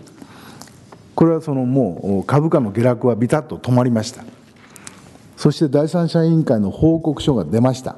これはそのもう株価の下落はビタッと止まりました。そして第三者委員会の報告書が出ました。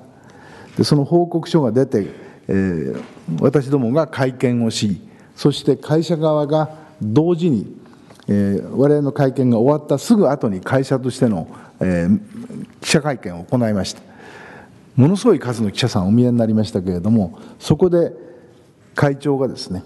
でその報告書が出て、えー、私どもが会見をしそして会社側が同時に、えー、我々の会見が終わったすぐ後に会社としての、えー、記者会見を行いました。ものすごい数の記者さんお見えになりましたけれどもそこで会長がですね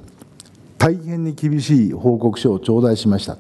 大変に厳しい報告書を頂戴しました。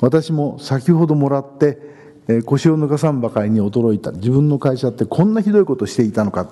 私も先ほどもらってえ、腰を抜かさんばかりに驚いた。自分の会社ってこんなひどいことしていたのか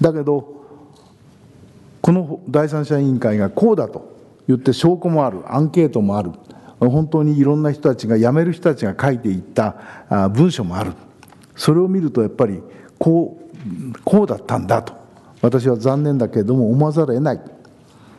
だけどこの第三者委員会がこうだと言って証拠もある。アンケートもある。本当にいろんな人たちが辞める人たちが書いていった文書もある。それを見るとやっぱりこうこうだったんだと。私は残念だけれども思わざるを得ない。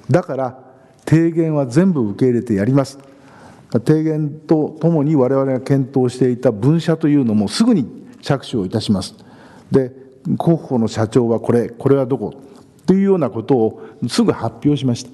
だから提言は全部受け入れてやります。提言とともに我々が検討していた分社というのもすぐに着手をいたします。で、候補の社長はこれ、これはどこというようなことをすぐ発表しました。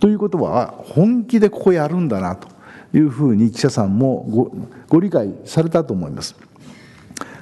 ということは、本気でここやるんだなというふうに記者さんもご理解されたと思います。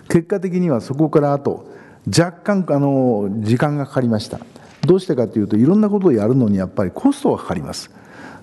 結果的にはそこからあと、若干あの時間がかかりました。どうしてかというと、いろんなことをやるのにやっぱりコストがかかります。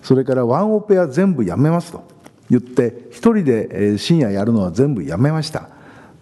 それからワンオペは全部やめますと。言って一人で深夜やるのは全部やめました。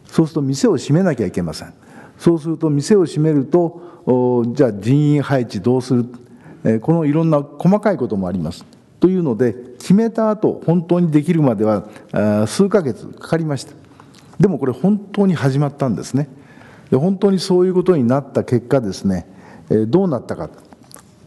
そうすると店を閉めなきゃいけません。そうすると店を閉めるとじゃあ人員配置どうする？このいろんな細かいこともあります。というので決めた後本当にできるまでは数ヶ月かかりました。でもこれ本当に始まったんですね。で本当にそういうことになった結果ですねどうなったか。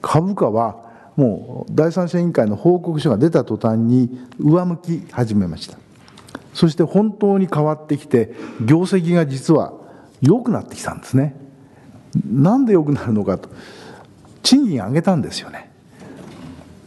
株価はもう第三者委員会の報告書が出た途端に上向き始めました。そして本当に変わってきて業績が実は良くなってきたんですね。なんで良くなるのかと。賃金上げたんですよね。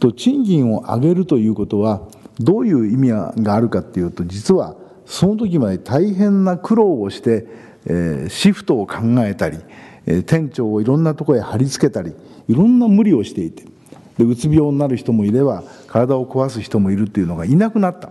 と賃金を上げるということはどういう意味があるかっていうと実はその時まで大変な苦労をして、え、シフトを考えたり、え、店長をいろんなところへ貼り付けたりいろんな無理をしていて。でうつ病になる人もいれば体を壊す人もいるっていうのがいなくなった。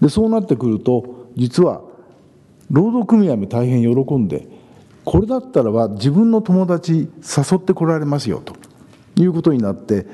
でそうなってくると実は労働組合も大変喜んでこれだったらば自分の友達誘ってこられますよということになって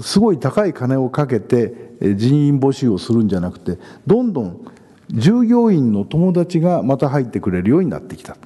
すごい高い金をかけて人員募集をするんじゃなくてどんどん従業員の友達がまた入ってくれるようになってきた。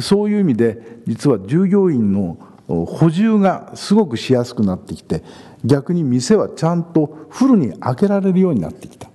そういう意味で実は従業員の補充がすごくしやすくなってきて逆に店はちゃんとフルに開けられるようになってきた。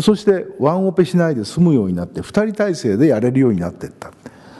そしてワンオペしないで済むようになって2人体制でやれるようになっていった。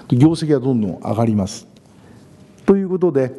業績はどんどん上がります。ということで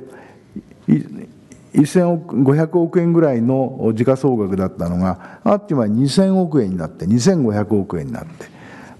1500億円ぐらいの時価総額だったのがあっという間に2000億円になって2500億円になって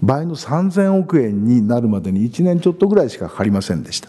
倍の3000億円になるまでに1年ちょっとぐらいしかかかりませんでした。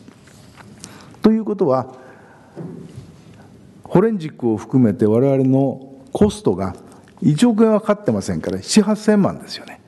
ということはフォレンジックを含めて我々のコストが1億円はかかってませんから7、8000万ですよね。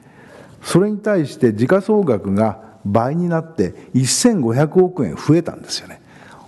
それに対して時価総額が倍になって1500億円増えたんですよね。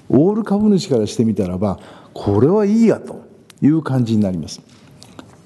オール株主からしてみたらば、これはいいやという感じになります。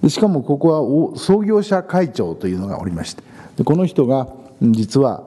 しかもここは創業者会長というのがおりましてこの人が実は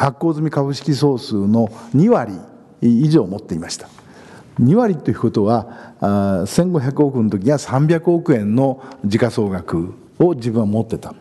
発行済み株式総数の2割以上持っていました。2割ということは1500億の時には300億円の時価総額を自分は持ってた。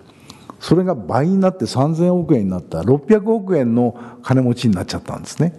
それが倍になって3000億円になった。600億円の金持ちになっちゃったんですね。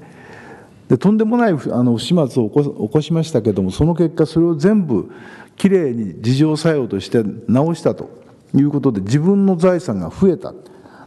でとんでもないあの不始末を起こしましたけどもその結果それを全部きれいに自浄作用として直したということで自分の財産が増えた。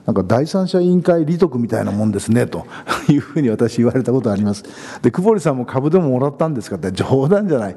なんか第三者委員会利得みたいなもんですねと いうふうに私言われたことあります。で久保利さんも株でももらったんですかって？冗談じゃない。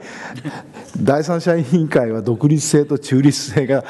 第三者委員会は独立性と中立性が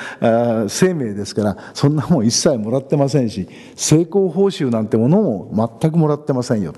生命ですからそんなもん一切もらってませんし成功報酬なんてものも全くもらってませんよ。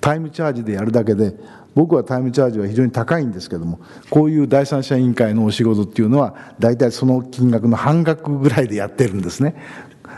タイムチャージでやるだけで僕はタイムチャージは非常に高いんですけどもこういう第三者委員会のお仕事っていうのは大体その金額の半額ぐらいでやってるんですね。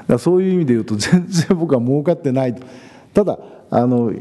だそういう意味で言うと全然僕は儲かってないただあの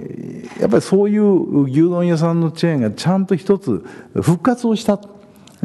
やっぱりそういう牛丼屋さんのチェーンがちゃんと一つ復活をした。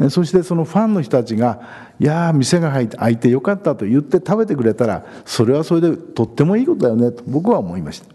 そしてそのファンの人たちが「いやー店が開いてよかった」と言って食べてくれたらそれはそれでとってもいいことだよねと僕は思いました、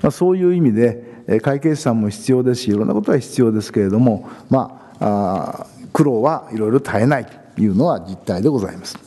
まあ、そういう意味で会計士さんも必要です。しいろんなことは必要ですけれども、まあ、苦労はいろいろ絶えないというのは実態でございます。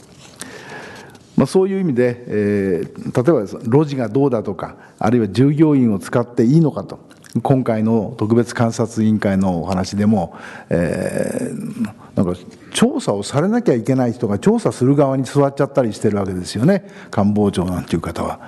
まあ、そういう意味で、えー、例えば路地がどうだとかあるいは従業員を使っていいのかと今回の特別監察委員会のお話でも、えー、なんか調査をされなきゃいけない人が調査する側に座っちゃったりしてるわけですよね。官房長なんていう方は。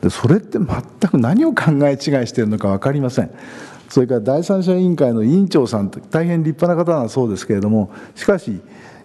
でそれって全く何を考え違いしてるのか分かりません。それから第三者委員会の委員長さんって大変立派な方だそうですけれどもしかし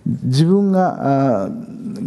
自分が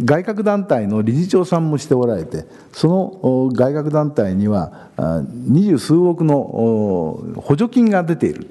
外郭団体の理事長さんもしておられてその外郭団体には二十数億の補助金が出ている。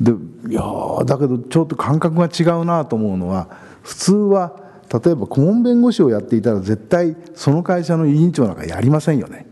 でいやだけどちょっと感覚が違うなと思うのは普通は例えば顧問弁護士をやっていたら絶対その会社の委員長なんかやりませんよね。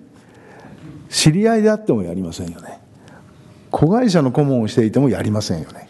知り合いであってもやりませんよね。子会社の顧問をしていてもやりませんよね。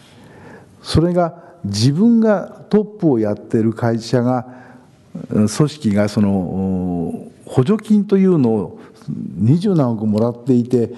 それが自分がトップをやってる会社が組織がその補助金というのを二十何億もらっていて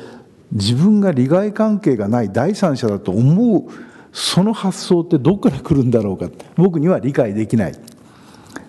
自分が利害関係がない第三者だと思うその発想ってどこから来るんだろうか僕には理解できない。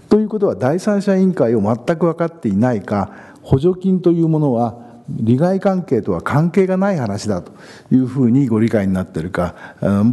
ということは第三者委員会を全く分かっていないか補助金というものは利害関係とは関係がない話だというふうにご理解になっているか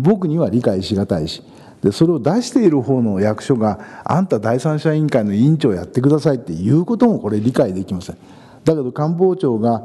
僕には理解しがたいしでそれを出している方の役所があんた第三者委員会の委員長やってくださいっていうこともこれ理解できません。だけど官房長が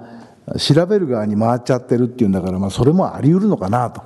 調べる側に回っちゃってるっていうんだから、まあ、それもあり得るのかなと。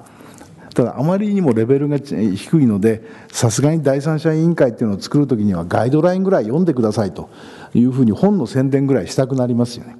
ただあまりにもレベルが低いのでさすがに第三者委員会っていうのを作る時にはガイドラインぐらい読んでくださいというふうに本の宣伝ぐらいしたくなりますよね。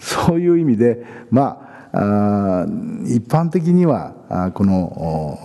そういう意味でまあ一般的にはこの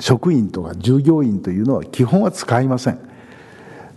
職員とか従業員というのは基本は使いません。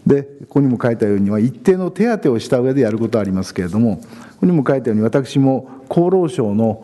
でここにも書いたようには一定の手当をした上でやることはありますけれどもここにも書いたように私も厚労省の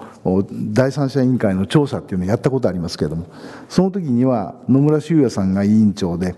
第三者委員会の調査っていうのをやったことありますけれどもその時には野村修也さんが委員長で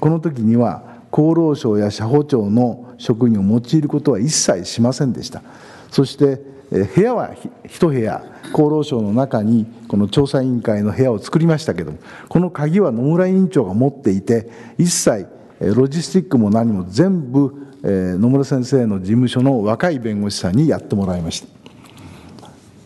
この時には厚労省や社保庁の職員を用いることは一切しませんでした。そして部屋は一部屋厚労省の中にこの調査委員会の部屋を作りましたけどもこの鍵は野村委員長が持っていて一切ロジスティックも何も全部野村先生の事務所の若い弁護士さんにやってもらいました。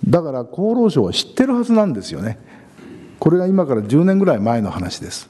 だから厚労省は知ってるはずなんですよね。これが今から10年ぐらい前の話です。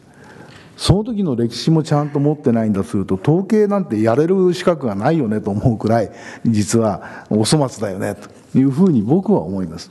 その時の歴史もちゃんと持ってないんだとすると統計なんてやれる資格がないよねと思うくらい実はお粗末だよねというふうに僕は思います。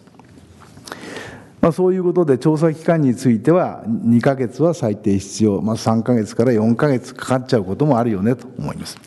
まあ、そういうことで調査期間については2ヶ月は最低必要、まあ、3ヶ月から4ヶ月かかっちゃうこともあるよねと思います。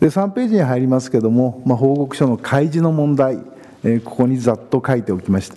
で3ページに入りますけども、まあ、報告書の開示の問題、えー、ここにざっと書いておきました。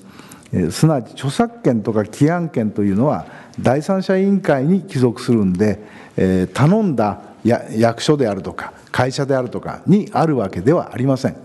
すなわち著作権とか規範権というのは第三者委員会に帰属するんで、えー、頼んだ役所であるとか会社であるとかにあるわけではありません。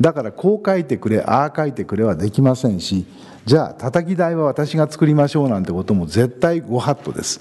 だからこう書いてくれああ書いてくれはできませんしじゃあ叩き台は私が作りましょうなんてことも絶対ご法度です。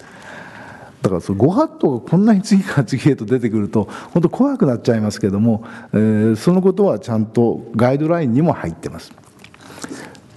だからそのご法度がこんなに次から次へと出てくると本当怖くなっちゃいますけども、えー、そのことはちゃんとガイドラインにも入ってます。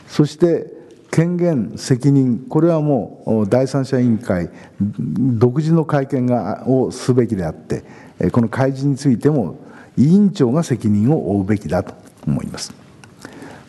そして権限責任これはもう第三者委員会独自の会見がをすべきであってこの開示についても委員長が責任を負うべきだと思います。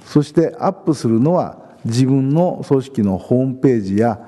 そしてアップするのは自分の組織のホームページや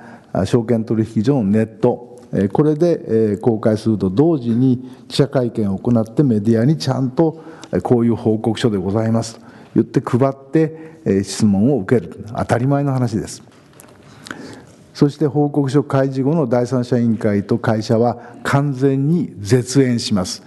証券取引所のネットこれで公開すると同時に記者会見を行ってメディアにちゃんとこういう報告書でございますと言って配って質問を受ける当たり前の話です。そして報告書開示後の第三者委員会と会社は完全に絶縁します。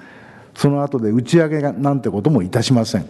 その後で打ち上げなんてこともいたしません。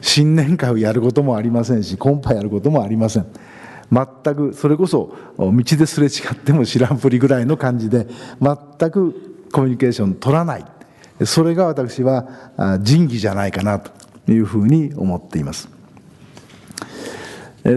新年会をやることもありませんしコンパやることもありません。全くそれこそ道ですれ違っても知らんぷりぐらいの感じで全くコミュニケーション取らない。それが私は仁義じゃないかなというふうに思っています。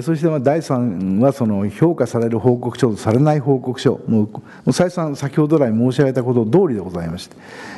そして第3は評価される報告書とされない報告書。もう再三先ほど来申し上げたこと通りでございまし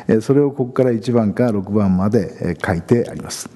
てそれをここから1番から6番まで書いてあります。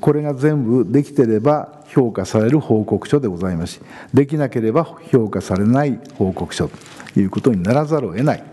これが全部できてれば評価される報告書でございますしできなければ評価されない報告書ということにならざるを得ない。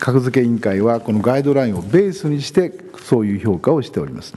格付け委員会はこのガイドラインをベースにしてそういう評価をしております。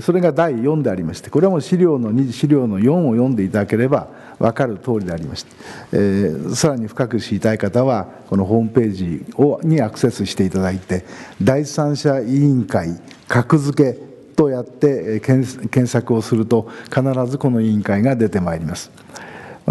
それが第4でありましてこれはもう資料の2資料の4を読んでいただければ分かる通りでありまして、えー、さらに深く知りたい方はこのホームページをにアクセスしていただいて第三者委員会格付けとやって検索をすると必ずこの委員会が出てまいります。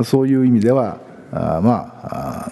そういう意味ではあまあ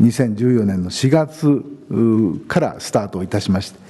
2014年の4月からスタートいたしまして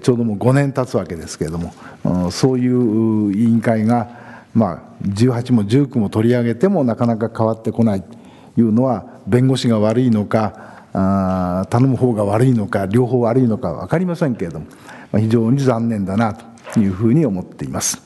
ちょうどもう5年経つわけですけれどもそういう委員会が、まあ、18も19も取り上げてもなかなか変わってこないというのは弁護士が悪いのかあ頼む方が悪いのか両方悪いのか分かりませんけれども、まあ、非常に残念だなというふうに思っています。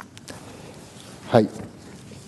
はい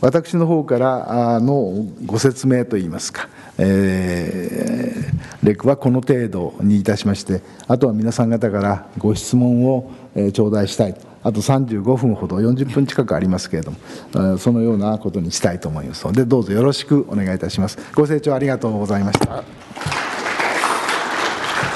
私の方からのご説明といいますか、えー、レクはこの程度にいたしまして、あとは皆さん方からご質問を頂戴したいあと35分ほど40分近くありますけれどもそのようなことにしたいと思いますのでどうぞよろしくお願いいたしますご清聴ありがとうございました。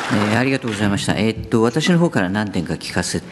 えー、ありがとうございました。えー、っと私の方から何点か聞かせ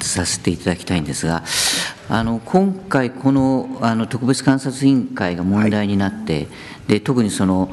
させていただきたいんですが、あの今回このあの特別監察委員会が問題になって、はい、で特にその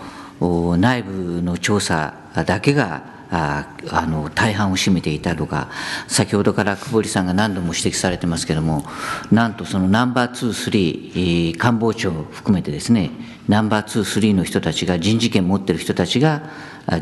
内部の調査だけがああの大半を占めていたとか先ほどから久保利さんが何度も指摘されてますけれどもなんとそのナンバー2、3官房長を含めてですねナンバー2、3の人たちが人事権持ってる人たちが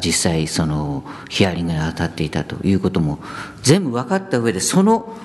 実際そのヒアリングに当たっていたということも全部分かった上でその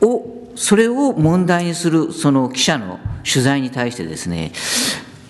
をそれを問題にするその記者の取材に対してですね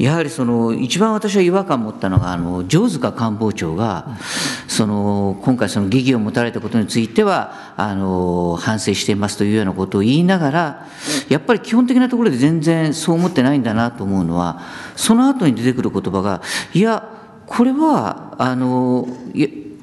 やはりその一番私は違和感を持ったのがあの城塚官房長がその今回その疑義を持たれたことについてはあの反省していますというようなことを言いながらやっぱり基本的なところで全然そう思ってないんだなと思うのはその後に出てくる言葉がいやこれはあの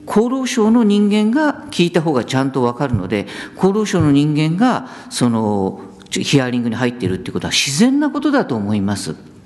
厚労省の人間が聞いた方がちゃんと分かるので厚労省の人間がそのヒアリングに入っているということは自然なことだと思います。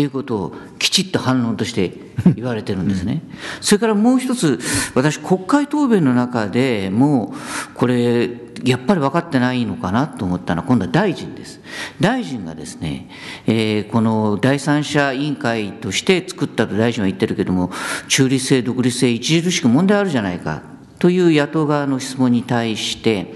っていうことをきちっと反論として言われてるんですね。それからもう一つ、私、国会答弁の中でもう、これ、やっぱり分かってないのかなと思ったのは、今度は大臣です。大臣がですね、えー、この第三者委員会として作ったと大臣は言ってるけども、中立性、独立性、著しく問題あるじゃないかという野党側の質問に対して、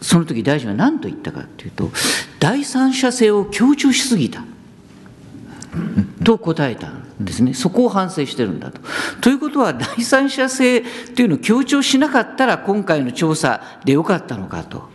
その時大臣は何と言ったかというと、第三者性を強調しすぎた。と答えたんですね。そこを反省してるんだと。ということは、第三者性というのを強調しなかったら、今回の調査でよかったのかと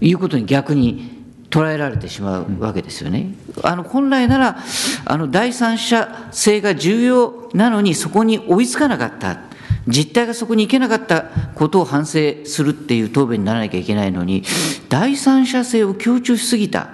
いうことに逆に捉えられてしまうわけですよね。あの本来ならあの第三者性が重要なのにそこに追いつかなかった実態がそこに行けなかったことを反省するっていう答弁にならなきゃいけないのに第三者性を強調しすぎた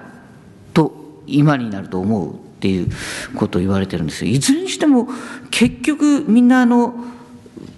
と今になると思うっていうことを言われてるんです。いずれにしても結局みんなあの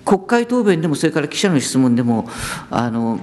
国会答弁でもそれから記者の質問でもあの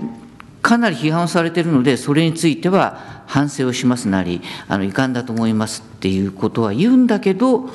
かなり批判されているのでそれについては反省をしますなりあの遺憾だと思いますっていうことは言うんだけど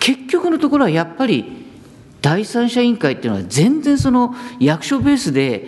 結局のところはやっぱり第三者委員会っていうのは全然その役所ベースで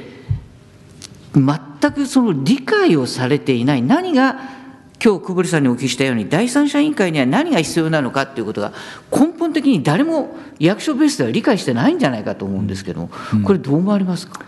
全くその理解をされていない何が今日小堀さんにお聞きしたように第三者委員会には何が必要なのかっていうことが根本的に誰も役所ベースでは理解してないんじゃないかと思うんですけどもこれどう思われますか、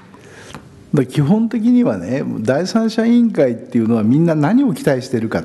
うん、基本的にはね第三者委員会っていうのはみんな何を期待しているか。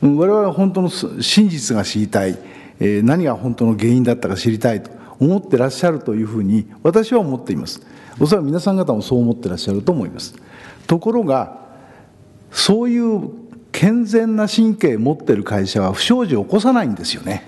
我々は本当の真実が知りたい。何が本当の原因だったか知りたいと思ってらっしゃるというふうに私は思っています。おそらく皆さん方もそう思ってらっしゃると思います。ところがそういう健全な神経持ってる会社は不祥事を起こさないんですよね。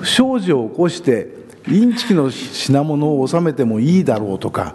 不祥事を起こしてインチキの品物を納めてもいいだろうとか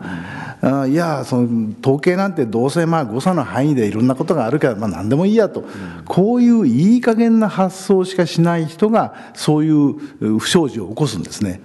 あいやその統計なんてどうせまあ誤差の範囲でいろんなことがあるから、まあ、何でもいいやと、こういういい加減な発想しかしない人がそういう不祥事を起こすんですね、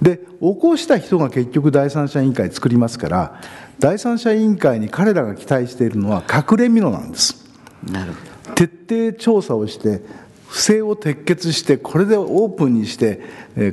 で起こした人が結局第三者委員会作りますから第三者委員会に彼らが期待しているのは隠れ蓑なんです。徹底調査をして不正を撤血してこれでオープンにして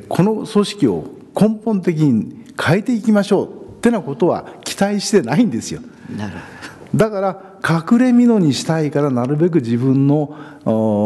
この組織を根本的に変えていきましょうってなことは期待してないんですよ。なるだから隠れ蓑にしたいからなるべく自分の、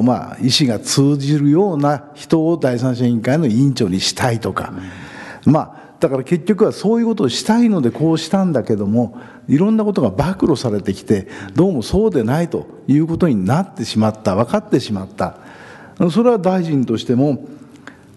まあ、意思が通じるような人を第三者委員会の委員長にしたいとか、うん、まあだから結局はそういうことをしたいのでこうしたんだけどもいろんなことが暴露されてきてどうもそうでないということになってしまった分かってしまった。それは大臣としても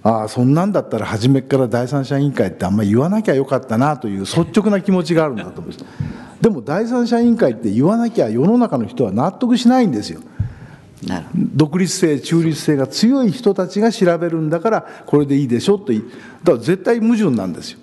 ああそんなんだったら初めから第三者委員会ってあんまり言わなきゃよかったなという率直な気持ちがあるんだと思います。でも第三者委員会って言わなきゃ世の中の人は納得しないんですよ。独立性中立性が強い人たちが調べるんだからこれでいいでしょとだから絶対矛盾なんですよ。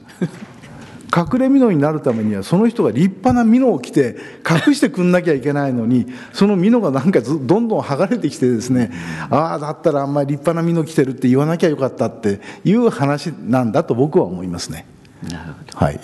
隠れ蓑になるためにはその人が立派な蓑を着て隠してくんなきゃいけないのにその蓑がなんかどんどん剥がれてきてですねああだったらあんまり立派な蓑着てるって言わなきゃよかったっていう話なんだと僕は思いますね。なるほど、はい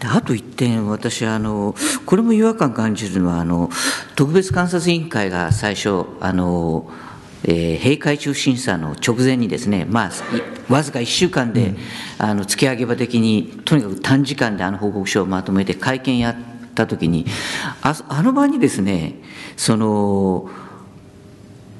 であと一点、私あの、これも違和感感じるのはあの、特別監察委員会が最初、あのえー、閉会中審査の直前にですね、まあ、わずか1週間で、うん、あの突き上げ場的にとにかく短時間であの報告書をまとめて会見やった時にああの場にですねその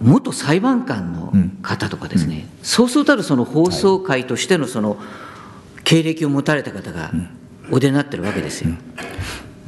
元裁判官の方とかですね、うんうん、そうそうたるその放送会としてのその経歴を持たれた方がお出になってるわけですよ。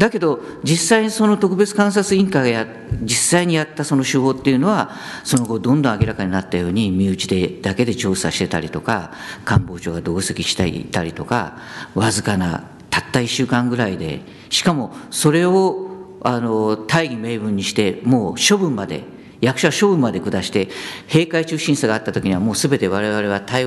だけど実際にその特別監察委員会がや実際にやったその手法っていうのはその後どんどん明らかになったように身内でだけで調査してたりとか官房長が同席していたりとかわずかなたった1週間ぐらいでしかもそれをあの大義名分にしてもう処分まで役所は処分まで下して閉会中審査があった時にはもう全て我々は対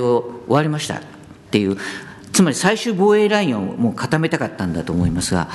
応終わりましたっていうつまり最終防衛ラインをもう固めたかったんだと思いますが、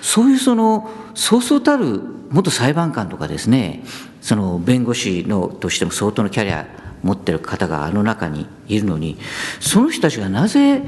そういうその、そうそうたる元裁判官とかですね、その弁護士のとしても相当のキャリア持ってる方があの中にいるのに、その人たちがなぜ、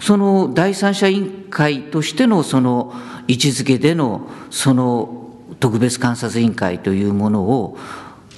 その第三者委員会としてのその位置づけでのその特別監察委員会というものを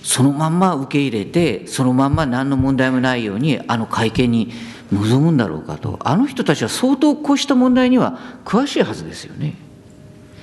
そのまんま受け入れてそのまんま何の問題もないようにあの会見に望むんだろうかとあの人たちは相当こうした問題には詳しいはずですよね。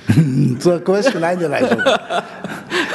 それは詳しくないんじゃないでしょうか。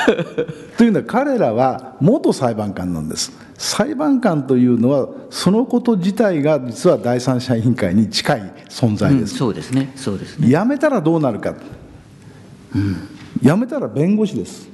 というのは彼らは元裁判官なんです。裁判官というのはそのこと自体が実は第三者委員会に近い存在です。うん、そうですね。そうですね。辞めたらどうなるか。うん、辞めたら弁護士です。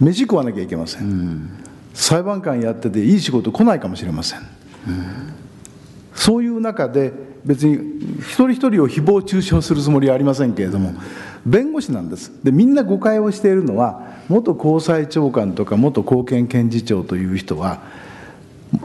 飯食わなきゃいけません。うん、裁判官やってていい仕事来ないかもしれません。うんそういう中で別に一人一人を誹謗中傷するつもりはありませんけれども弁護士なんです。でみんな誤解をしているのは元交際長官とか元貢献検事長という人は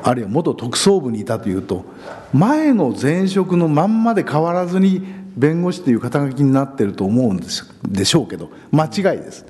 あるいは元特捜部にいたというと前の前職のまんまで変わらずに弁護士という肩書きになってると思うんですでしょうけど間違いです。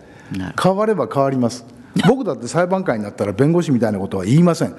変われば変わります僕だって裁判官になったら弁護士みたいなことは言いません。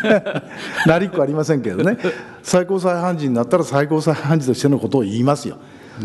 なりっこありませんけどね。最高裁判事になったら最高裁判事としてのことを言いますよ、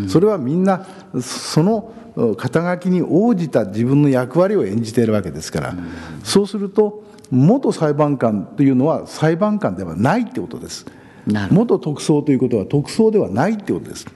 それはみんなその肩書きに応じた自分の役割を演じているわけですから、そうすると元裁判官というのは裁判官ではないってことです。元特捜ということは特捜ではないってことです。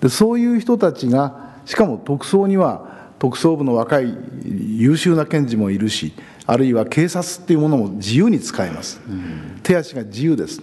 でそういう人たちがしかも特捜には特捜部の若い優秀な検事もいるしあるいは警察っていうものも自由に使えます、うん、手足が自由です、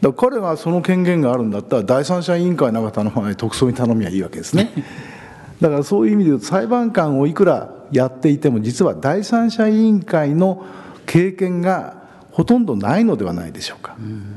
だから彼がその権限があるんだったら第三者委員会なんか頼まない特捜に頼みゃいいわけですね。だからそういう意味で言うと裁判官をいくらやっていても実は第三者委員会の経験がほとんどないのではないでしょうか、うん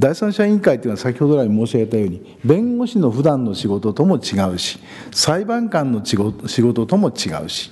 第三者委員会というのは先ほど来申し上げたように弁護士の普段の仕事とも違うし裁判官の仕事とも違うし、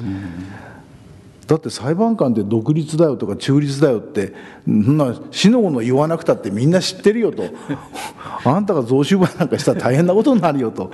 だって裁判官って独立だよとか中立だよってそんな死のもの言わなくたってみんな知ってるよと。あんたが贈収賄なんかしたら大変なことになるよと。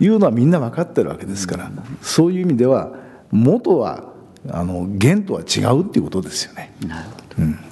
いうのはみんな分かってるわけですから、そういう意味では元はあの現とは違うっていうことですよね。なるほど、うん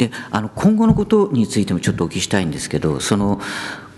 であの今後のことについてもちょっとお聞きしたいんですけどその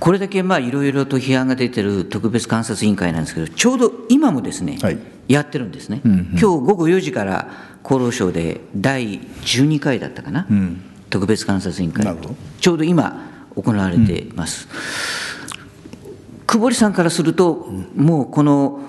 これだけまあいろいろと批判が出てる特別監察委員会なんですけどちょうど今もですね、はい、やってるんですね、うんうん、今日午後4時から厚労省で第12回だったかな、うん、特別監察委員会。ちょうど今行われています、うん、久保さんからするともうこの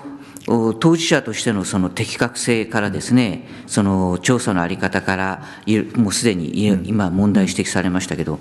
当事者としてのその適格性からですね、その調査の在り方から、もうすでに今、問題指摘されましたけど、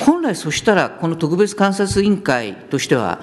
本来、そしたら、この特別監察委員会としては、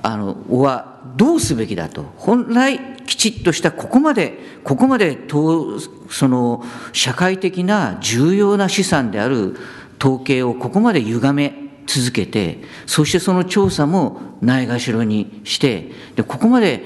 あのはどうすべきだと、本来、きちっとしたここまで、ここまでその社会的な重要な資産である統計をここまで歪め続けて、そしてその調査もないがしろにして、でここまで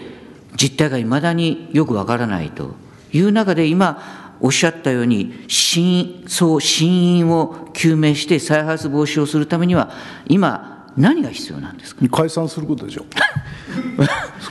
実態がいまだによくわからないという中で今おっしゃったように真相真因を究明して再発防止をするためには今何が必要なんですか？解散することでしょ。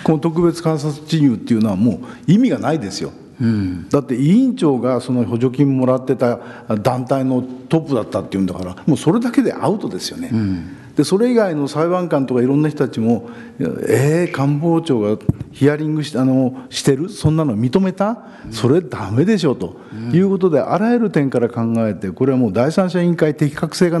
この特別監察事由っていうのはもう意味がないですよ、うん、だって委員長がその補助金もらってた団体のトップだったっていうんだからもうそれだけでアウトですよね、うんでそれ以外の裁判官とかいろんな人たちも「えー、官房長がヒアリングしあのしてる？そんなの認めた？それダメでしょ」と。いうことであらゆる点から考えてこれはもう第三者委員会適格性が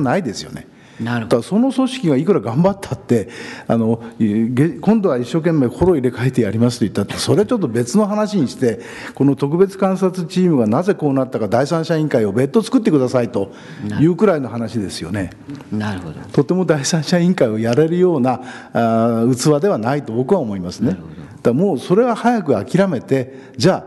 ないですよね。なるほど。その組織がいくら頑張ったってあの今度は一生懸命心入れ替えてやりますと言ったってそれはちょっと別の話にしてこの特別監察チームがなぜこうなったか第三者委員会を別途作ってくださいというくらいの話ですよね。なるほど。とても第三者委員会をやれるようなあ器ではないと僕は思いますね。だもうそれは早く諦めてじゃ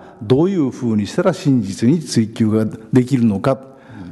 あどういうふうにしたら真実に追求ができるのか。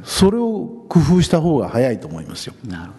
それを工夫した方が早いと思いますよ。なるほど。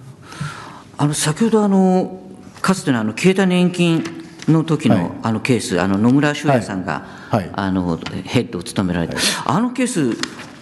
あの先ほどあのかつてのあの消えた年金の時の、はい、あのケースあの野村修也さんが、はい。はい、あのヘッドを務められて、あのケース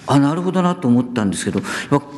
あなるほどなと思ったんですけど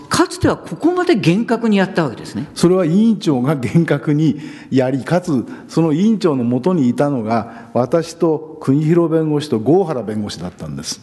かつてはここまで厳格にやったわけですね。それは委員長が厳格にやりかつその委員長のもとにいたのが私と国広弁護士と郷原弁護士だったんです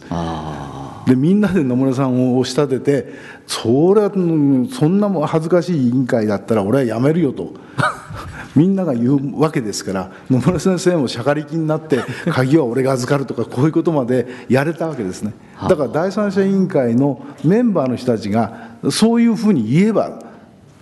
でみんなで野村さんを押し立ててそれはそんな恥ずかしい委員会だったら俺は辞めるよと。みんなが言うわけですから野村先生もしゃかりきになって鍵は俺が預かるとかこういうことまでやれたわけですね。だから第三者委員会のメンバーの人たちがそういうふうに言えば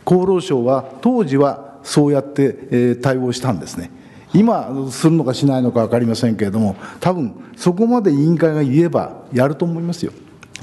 厚労省は当時はそうやって対応したんですね今するのかしないのか分かりませんけれども多分そこまで委員会が言えばやると思いますよ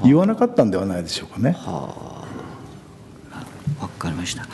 言わなかったんではないでしょうかね。はあ、分かりました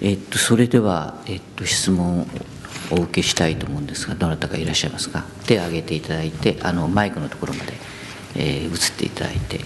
えっと、それでは、えっと、質問をお受けしたいと思うんですが、どなたかいらっしゃいますか？手を挙げていただいて、あのマイクのところまで、えー、移っていただいて、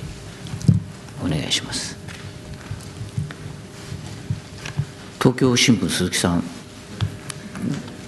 お願いします。東京新聞、鈴木さん、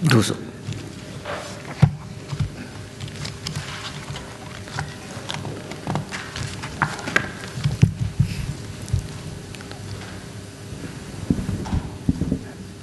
どうぞ。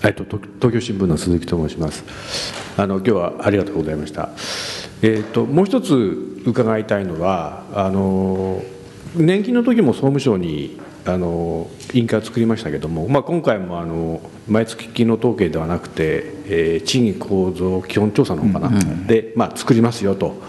えっと、東京新聞の鈴木と申します。あの今日はありがとうございました。えっともう一つ伺いたいのはあの年金の時も総務省にあの委員会を作りましたけども、まあ、今回もあの毎月金の統計ではなくて、えー、賃金構造基本調査の方かな、うんうん、で、まあ、作りますよと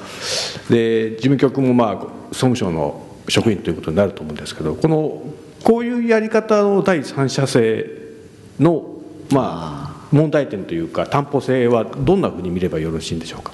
で事務局も、まあ、総務省の職員ということになると思うんですけどこのこういうやり方の第三者性の、まあ、問題点というか担保性はどんなふうに見ればよろしいんでしょうか？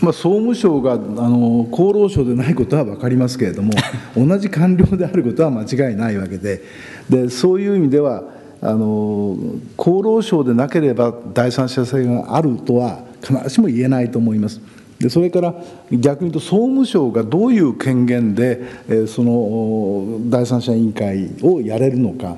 まあ、総務省があの厚労省でないことは分かりますけれども 同じ官僚であることは間違いないわけででそういう意味ではあの厚労省でなければ第三者性があるとは必ずしも言えないと思います。でそれから逆に言うと総務省がどういう権限で、えー、その第三者委員会をやれるのか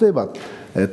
例えば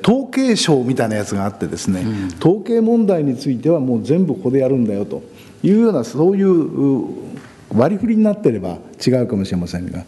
統計省みたいなやつがあってですね、統計問題についてはもう全部ここでやるんだよというようなそういう割り振りになってれば違うかもしれませんが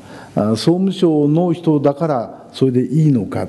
総務省の人だからそれでいいのか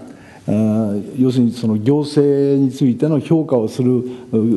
要するにその行政についての評価をする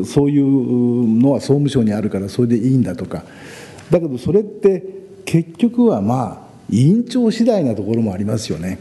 そういうのは総務省にあるからそれでいいんだとか。だけどそれって結局はまあ委員長次第なところもありますよね。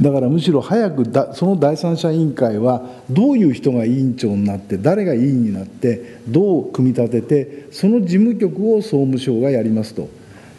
だからむしろ早くだその第三者委員会はどういう人が委員長になって誰が委員になってどう組み立ててその事務局を総務省がやりますと。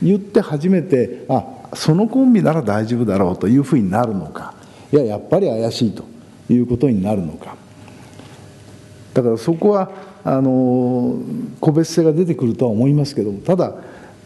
言って初めてあそのコンビなら大丈夫だろうというふうになるのか。いややっぱり怪しいと。いうことになるのか。だからそこはあの個別性が出てくるとは思いますけどただ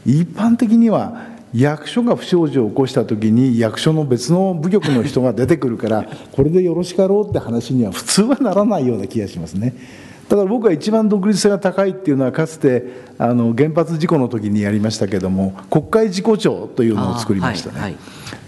一般的には役所が不祥事を起こした時に役所の別の部局の人が出てくるから これでよろしかろうって話には普通はならないような気がしますね。だから僕は一番独立性が高いっていうのはかつてあの原発事故の時にやりましたけども国会事故庁というのを作りましたね。はいは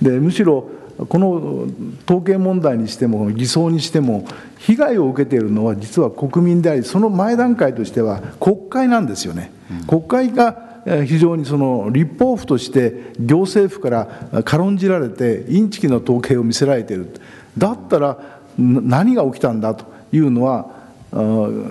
い、でむしろこの統計問題にしても偽装にしても被害を受けているのは実は国民でありその前段階としては国会なんですよね。国会が非常にその立法府として行政府から軽んじられてインチキの統計を見せられている。だったら何が起きたんだというのは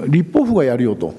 立法府がやるよと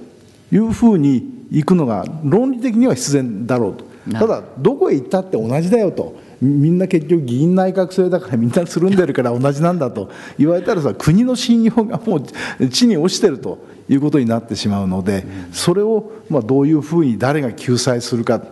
いうふうにいくのが論理的には必然だろうと。ただどこへ行ったって同じだよとみんな結局議員内閣制だからみんなつるんでるから同じなんだと言われたらさ国の信用がもう地に落ちてるということになってしまうのでそれをまどういうふうに誰が救済するか。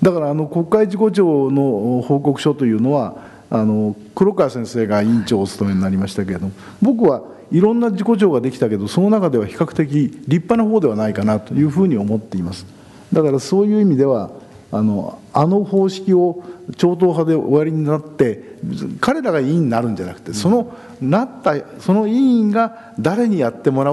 だからあの国会事故調の報告書というのはあの黒川先生が委員長をお務めになりましたけれども僕はいろんな自己調ができたけどその中では比較的立派な方ではないかなというふうに思っています。だからそういう意味ではあのあの方式を超党派で終わりになって彼らが委員になるんじゃなくてそのなったその委員が誰にやってもら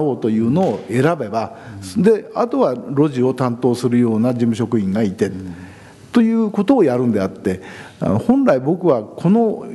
おうというのを選べばであとは路地を担当するような事務職員がいてということをやるんであって本来僕はこの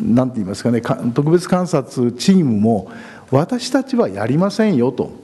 何て言いますかね特別監察チームも私たちはやりませんよと。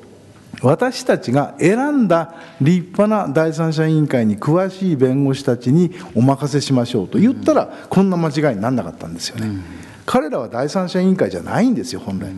私たちが選んだ立派な第三者委員会に詳しい弁護士たちにお任せしましょうと言ったらこんな間違いにならなかったんですよね、彼らは第三者委員会じゃないんですよ本来、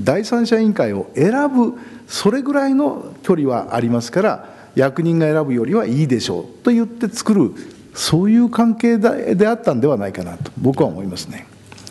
第三者委員会を選ぶそれぐらいの距離はありますから役人が選ぶよりはいいでしょうと言って作るそういう関係であったんではないかなと僕は思いますね。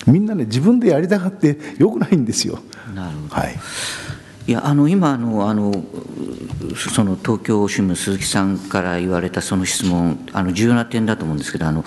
みんなね自分でやりたがってよくないんですよ。なるほど、はいいやあの今あのあのその東京新聞鈴木さんから言われたその質問あの重要な点だと思うんですけどあの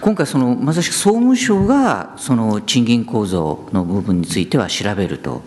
今回そのまさしく総務省がその賃金構造の部分については調べると。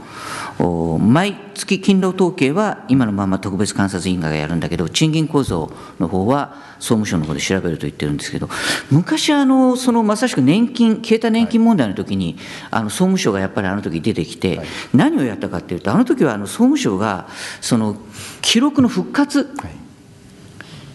毎月勤労統計は今のまま特別監察委員会がやるんだけど賃金構造の方は総務省の方で調べると言ってるんですけど昔あのそのまさしく年金消えた年金問題の時に、あの総務省がやっぱりあの時出てきて、何をやったかっていうとあの時はあの総務省がその記録の復活、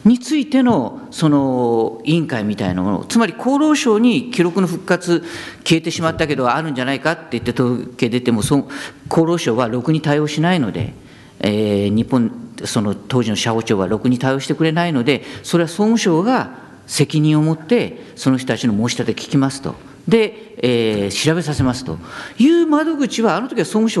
についてのその委員会みたいなものつまり厚労省に記録の復活消えてしまったけどあるんじゃないかって言って統計出てもそ厚労省はろくに対応しないので、えー、日本その当時の社保庁はろくに対応してくれないのでそれは総務省が責任を持ってその人たちの申し立て聞きますと。で、えー調べさせますと。いう窓口は、あの時は総務省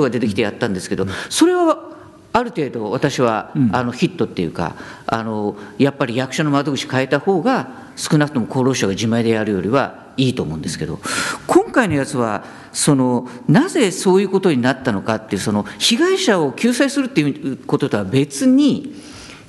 が出てきてやったんですけど、それはある程度、私は、あのヒットっていうかあの、やっぱり役所の窓口変えた方が、少なくとも厚労省が自前でやるよりはいいと思うんですけど、今回のやつは、そのなぜそういうことになったのかっていう、その被害者を救済するっていうこととは別に、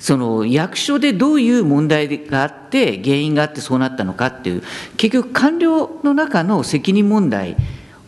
その役所でどういう問題があって、原因があってそうなったのかっていう、結局、官僚の中の責任問題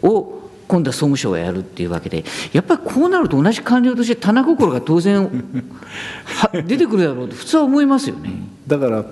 を今度は総務省がやるっていうわけで、やっぱりこうなると、同じ官僚として棚心が当然 は出てくるだろうと、普通は思いますよね。だから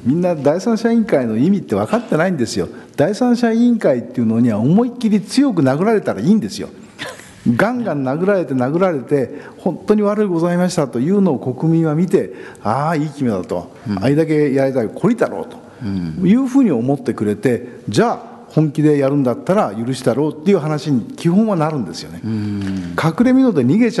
みんな第三者委員会の意味って分かってないんですよ。第三者委員会っていうのには思いっきり強く殴られたらいいんですよ。ガンガン殴られて殴られて本当に悪いございましたというのを国民は見てああいい決めだと、あれだけやりたいこりだろうと、いうふうに思ってくれてじゃあ本気でやるんだったら許したろうっていう話に基本はなるんですよね。隠れ蓑で逃げち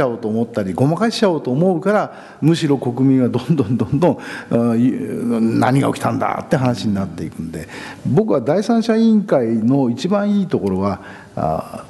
ゃおうと思ったりごまかしちゃおうと思うからむしろ国民はどんどんどんどん何が起きたんだって話になっていくんで。僕は第三者委員会の一番いいところはあ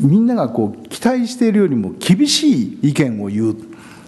みんながこう期待しているよりも厳しい意見を言う。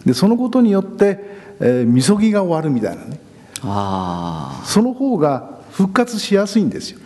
でそのことによって、えーみそぎが終わるみたいなね。あその方が復活しやすいんですよ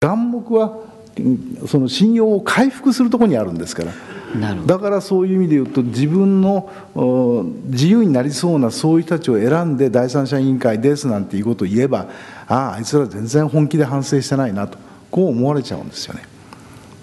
眼目はうんその信用を回復するところにあるんですから。あ、なるほど。だからそういう意味で言うと自分のお自由になりそうなそういう人たちを選んで第三者委員会ですなんていうことを言えばあああいつら全然本気で反省してないなと。こう思われちゃうんですよね。だか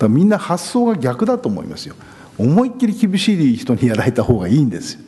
らみんな発想が逆だと思いますよ。思いっきり厳しい人にやられた方がいいんですよ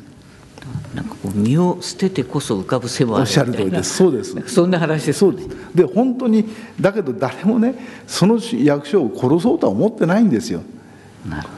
なんかこう身を捨ててこそ浮かぶせばあおっしゃる通りです。そうです。そんな話ですそうです。で本当にだけど誰もねその役所を殺そうとは思ってないんですよ。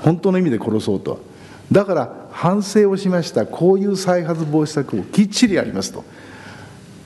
本当の意味で殺そうとは。だから反省をしましたこういう再発防止策をきっちりやりますと。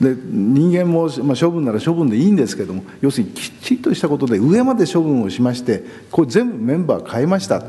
で人間も、まあ、処分なら処分でいいんですけども要するにきっちりとしたことで上まで処分をしましてこれ全部メンバー変えました。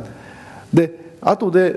で後で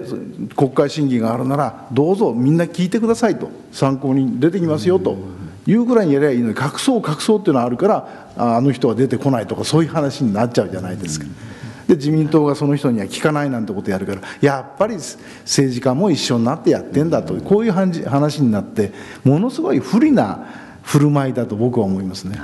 国会審議があるならどうぞみんな聞いてくださいと参考に出てきますよというぐらいにやりゃいいのに隠そう隠そうっていうのがあるからあの人は出てこないとかそういう話になっちゃうじゃないですか。で自民党がその人には聞かないなんてことやるからやっぱり政治家も一緒になってやってんだとこういう話になってものすごい不利な振る舞いだと僕は思いますね。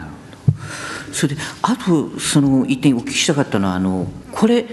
それであとその一点お聞きしたかったのはあのこれ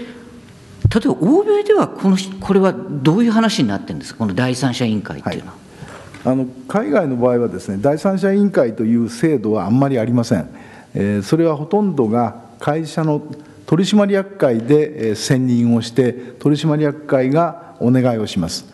例えば欧米ではこのこれはどういう話になってるんですか？この第三者委員会っていうのは、あの海外の場合はですね第三者委員会という制度はあんまりありません、えーそれはほとんどが会社の取締役会でえー選任をして取締役会がお願いをします。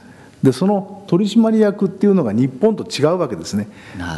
でその取締役っていうのが日本と違うわけですね。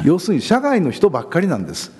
要するに社外の人ばっかりなんです。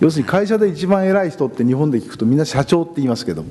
要するに会社で一番偉い人って日本で聞くとみんな社長って言いますけども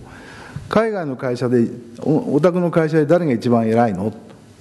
海外の会社でおお宅の会社で誰が一番偉いの？っ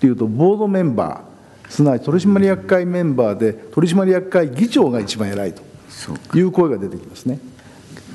ていうとボードメンバーすなわち取締役会メンバーで取締役会議長が一番偉いという声が出てきますね。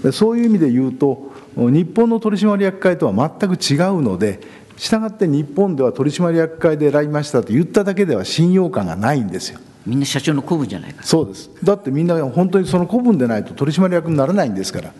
でそういう意味で言うと日本の取締役会とは全く違うのでしたがって日本では取締役会で選びましたと言っただけでは信用感がないんですよ。みんな社長の子分じゃないかそうです。だってみんな本当にその子分でないと取締役にならないんですから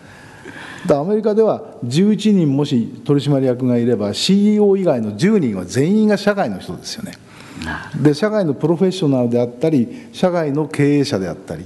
だアメリカでは11人もし取締役がいれば CEO 以外の10人は全員が社外の人ですよね。で社外のプロフェッショナルであったり社外の経営者であったり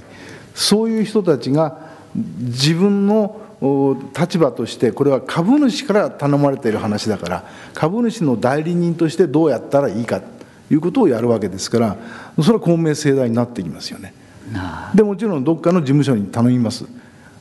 そういう人たちが自分のお立場としてこれは株主から頼まれている話だから株主の代理人としてどうやったらいいかということをやるわけですからそれは公明正大になってきますよね。なでもちろんどっかの事務所に頼みます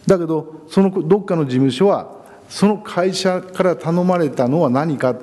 だけどそのどっかの事務所はその会社から頼まれたのは何か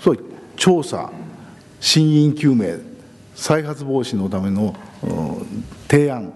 そう調査真因究明再発防止のためのうん提案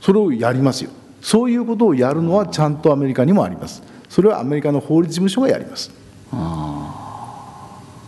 それをやりますよ。そういうことをやるのはちゃんとアメリカにもあります。それはアメリカの法律事務所がやります。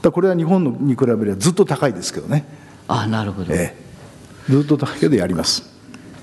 だこれは日本のに比べればずっと高いですけどね、あなるほど、ええ、ずっと高いけどやります。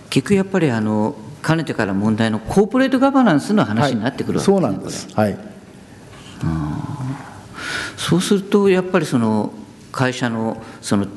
結局やっぱりあのかねてから問題のコーポレートガバナンスの話になってくるわけそうなんです。はい。そうするとやっぱりその会社のその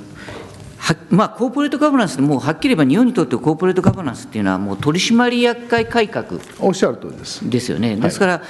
はまあ、コーポレートガバナンスもうはっきり言えば日本にとってコーポレートガバナンスっていうのはもう取締役会改革おっしゃる通りです。ですよね。ですから、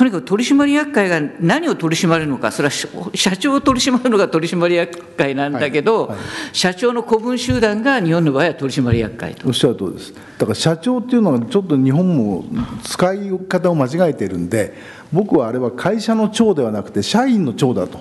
とにかく取締役会が何を取り締まるのか、それは社長を取り締まるのが取締役会なんだけど、はいはい、社長の古文集団が日本の場合は取締役会と。おっしゃる通りです。だから社長っていうのは、ちょっと日本も使い方を間違えているんで、僕はあれは会社の長ではなくて、社員の長だと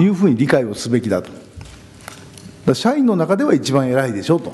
いうふうに理解をすべきだと。だ社員の中では一番偉いでしょと。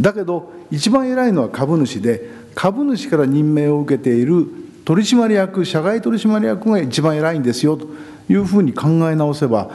だけど、一番偉いのは株主で、株主から任命を受けている取締役社外取締役が一番偉いんですよというふうに考え直せば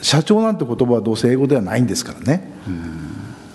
社長なんて言葉はどうせ英語ではないんですからね。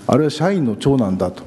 あれは社員の長なんだと。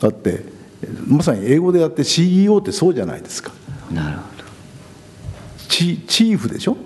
だってまさに英語でやって CEO ってそうじゃないですか。なるほど。チチーフでしょ？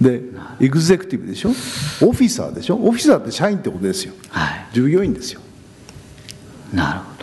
でエグゼクティブでしょ？オフィサーでしょ？オフィサーって社員ってことですよ、はい、従業員ですよ。なるほど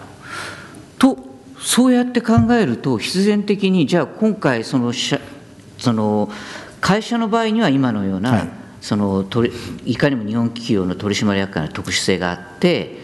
そうやって考えると必然的にじゃあ今回そのその会社の場合には今のような、はい、そのいかにも日本企業の取締役会の特殊性があって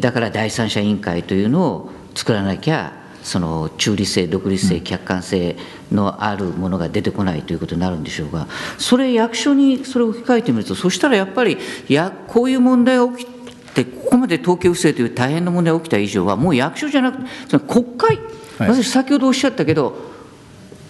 だから第三者委員会というのを作らなきゃその中立性独立性客観性のあるものが出てこないということになるんでしょうがそれ役所にそれを置き換えてみるとそしたらやっぱりやこういう問題が起きでここまで統計不正という大変な問題が起きた以上はもう役所じゃなくてその国会、はい、私先ほどおっしゃったけど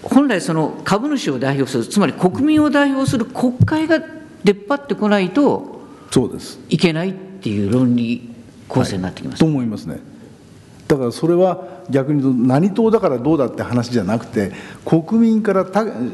本来その株主を代表するつまり国民を代表する国会が出っ張ってこないとそうです。いけないっていう論理構成になってきます、はい、と思いますね。だからそれは逆に言うと何党だからどうだって話じゃなくて国民から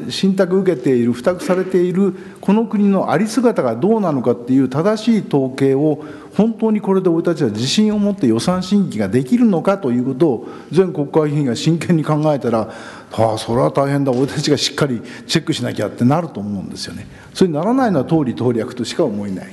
信託受けている付託されているこの国の在り姿がどうなのかっていう正しい統計を本当にこれで俺たちは自信を持って予算審議ができるのかということを全国会議員が真剣に考えたらああそれは大変だ俺たちがしっかりチェックしなきゃってなると思うんですよね。それにならないのは通り通略としか思えない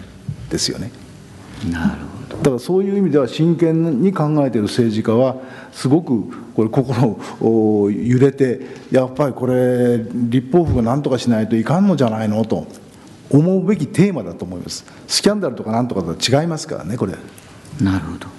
ですよね。なるほど。だからそういう意味では真剣に考えている政治家はすごくこれ心を揺れてやっぱりこれ立法府が何とかしないといかんのじゃないのと思うべきテーマだと思います。スキャンダルとか何とかとは違いますからねこれ。なるほど。なるほ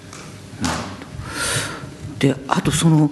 ど。であとその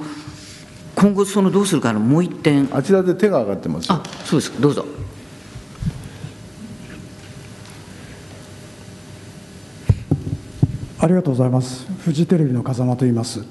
今後そのどうするかのもう一点。あちらで手が挙がってます。あそうですか。どうぞ。ありがとうございます。フジテレビの風間と言います。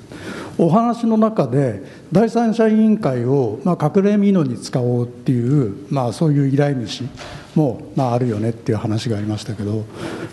お話の中で第三者委員会をまあ隠れみのに使おうっていうまあそういう依頼主もまああるよねっていう話がありましたけど、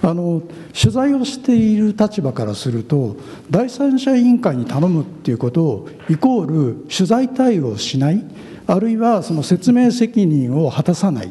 あの取材をしている立場からすると第三者委員会に頼むっていうことをイコール取材対応しない、あるいはその説明責任を果たさない。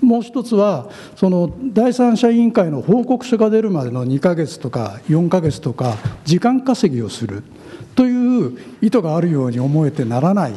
もう一つはその第三者委員会の報告書が出るまでの2か月とか4か月とか時間稼ぎをするという意図があるように思えてならない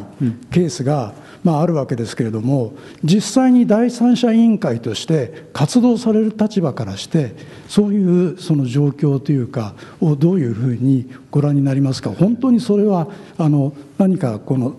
ケースが、まあ、あるわけですけれども実際に第三者委員会として活動される立場からしてそういうその状況というかをどういうふうにご覧になりますか？本当にそれはあの何かこの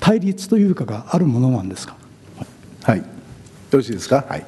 対立というかがあるものなんですか？はい。よろしいですか？はい。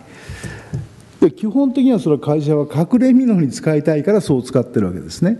で基本的にはそれは会社は隠れ蓑に使いたいからそう使ってるわけですね。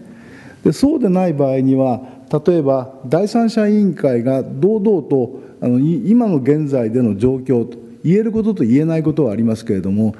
でそうでない場合には例えば第三者委員会が堂々とあの今の現在での状況と言えることと言えないことはありますけれども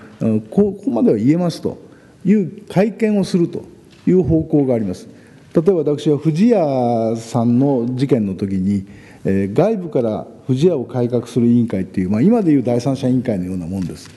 ここまでは言えますという会見をするという方向があります例えば私は藤屋さんの事件の時にえ外部から富士屋を改革する委員会っていう、まあ、今でいう第三者委員会のようなもんです。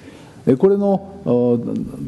これの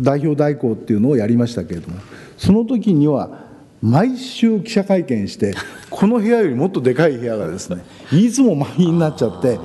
代表代行っていうのをやりましたけれどもその時には毎週記者会見してこの部屋よりもっとでかい部屋がですねいつも満員になっちゃって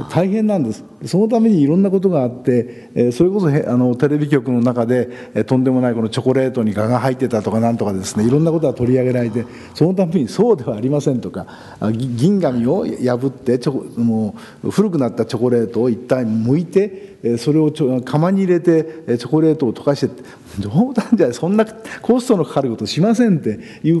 大変なんです。そのためにいろんなことがあってえそれこそあのテレビ局の中でえとんでもないこのチョコレートに蛾が入ってたとかなんとかですねいろんなことが取り上げられてそのためにそうではありませんとか銀紙を破ってチョコもう古くなったチョコレートを一体剥いてそれをちょ釜に入れてチョコレートを溶かして冗談じゃないそんなコストのかかることしませんっていう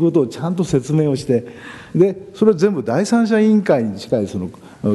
ことをちゃんと説明をしてでそれを全部第三者委員会に近いその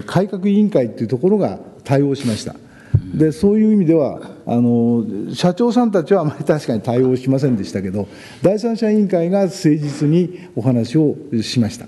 改革委員会っていうところが対応しました。でそういう意味ではあの社長さんたちはあまり確かに対応しませんでしたけど第三者委員会が誠実にお話をしました。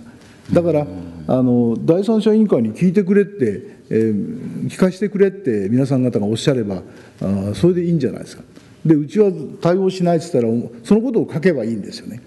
だからあの第三者委員会に聞いてくれって、えー、聞かせてくれって皆さん方がおっしゃればあそれでいいんじゃないですか。でうちは対応しないって言ったらそのことを書けばいいんですよね。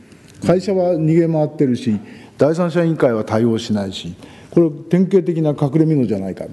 会社は逃げ回ってるし第三者委員会は対応しないしこれ典型的な隠れ蓑じゃないか。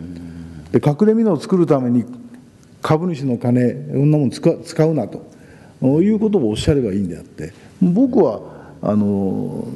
で隠れ蓑を作るために株主の金そんなもの使使うなということをおっしゃればいいんであって僕はあの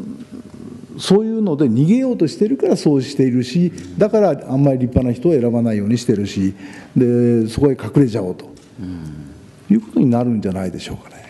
そういうので逃げようとしてるからそうしているしだからあんまり立派な人を選ばないようにしてるしでそこへ隠れちゃおうと、いうことになるんじゃないでしょうかね。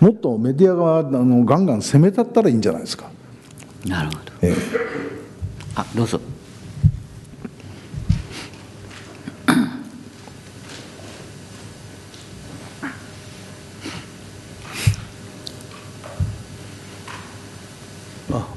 もっとメディアがあのガンガン攻めたったらいいんじゃないですか。なるほど、ええ、あどうぞ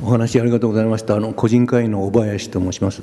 お話ありがとうございました。あの個人会員の小林と申します。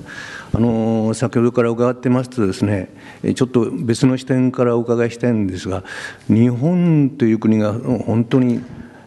あの先ほどから伺ってますとですね、ちょっと別の視点からお伺いしたいんですが、日本という国が本当に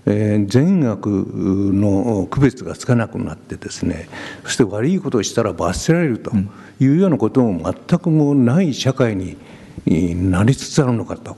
善悪の区別がつかなくなってですねそして悪いことをしたら罰せられるというようなことも全くもうない社会になりつつあるのかと。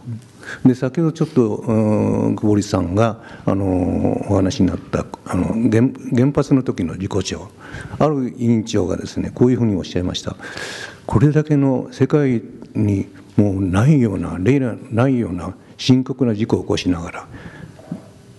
で先ほどちょっと久保利さんがあのお話になったあの原原発の時の事故調ある委員長がですねこういうふうにおっしゃいました。これだけの世界にもうないような例がないような深刻な事故を起こしながら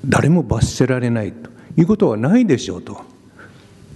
誰も罰せられないと。いうことはないでしょうと。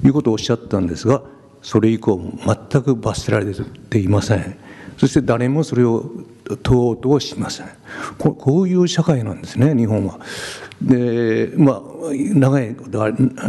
いうことをおっしゃったんですがそれ以降全く罰せられていません。そして誰もそれを問おうとしません。ここういう社会なんですね日本は。でまあ長い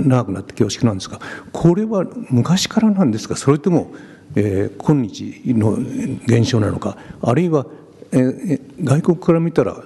長くなって恐縮なんですがこれは昔からなんですか？それとも、えー、今日の現象なのか？あるいは、えー、外国から見たら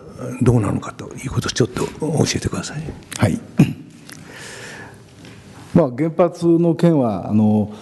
どうなのかということをちょっと教えてください。はいまあ、原発の件はあの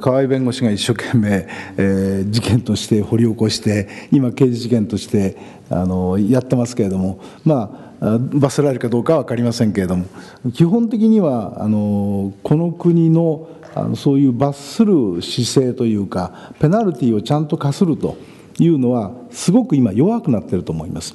河合弁護士が一生懸命、えー、事件として掘り起こして今刑事事件としてあのやってますけれどもまあ罰せられるかどうかは分かりませんけれども基本的にはあのこの国のあのそういう罰する姿勢というかペナルティをちゃんと課するというのはすごく今弱くなっていると思います。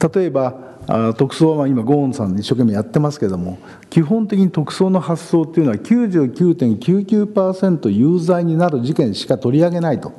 例えば特捜は今ゴーンさん一生懸命やってますけども基本的に特捜の発想っていうのは99.99%有罪になる事件しか取り上げないと。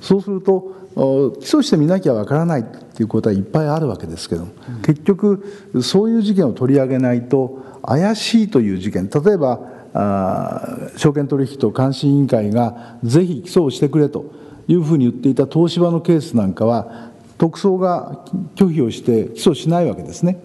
そうすると起訴してみなきゃわからないっていうことはいっぱいあるわけですけども、結局そういう事件を取り上げないと怪しいという事件。例えばあ証券取引と監視委員会がぜひ起訴をしてくれというふうに言っていた東芝のケースなんかは特捜が拒否をして起訴しないわけですね。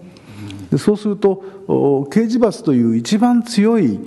そうすると刑事罰という一番強い、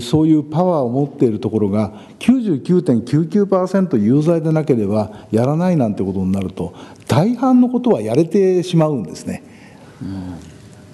そういうパワーを持っているところが99.99%有罪でなければやらないなんてことになると大半のことはやれてしまうんですね、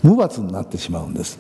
無罰になってしまうんです。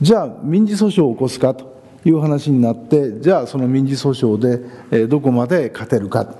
じゃあ民事訴訟を起こすか？という話になってじゃあその民事訴訟で、えー、どこまで勝てるか？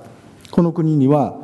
この国には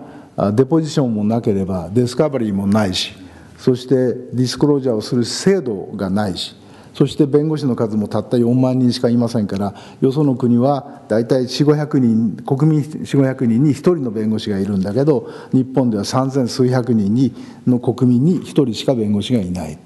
デポジションもなければディスカバリーもないしそしてディスクロージャーをする制度がないしそして弁護士の数もたった4万人しかいませんからよその国は大体4500人国民4500人に1人の弁護士がいるんだけど日本では3000数百人にの国民に1人しか弁護士がいない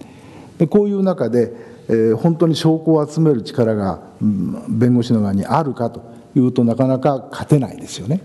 でこういう中で、えー、本当に証拠を集める力が、うん、弁護士の側にあるかというとなかなか勝てないですよね。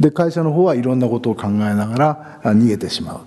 で会社の方はいろんなことを考えながら逃げてしま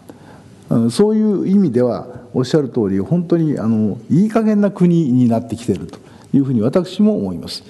うそういう意味ではおっしゃる通り本当にあのいい加減な国になってきてるというふうに私も思います。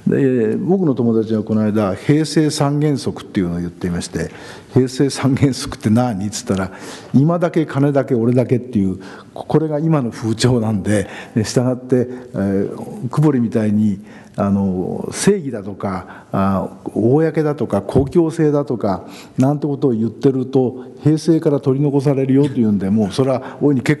で僕の友達はこの間平成三原則っていうのを言っていまして平成三原則って何？っつったら今だけ金だけ俺だけっていうこれが今の風潮なんで従って、えー、久保みたいにあの正義だとかあ公だとか公共性だとかなんてことを言ってると平成から取り残されるよというんでもうそれは大いに結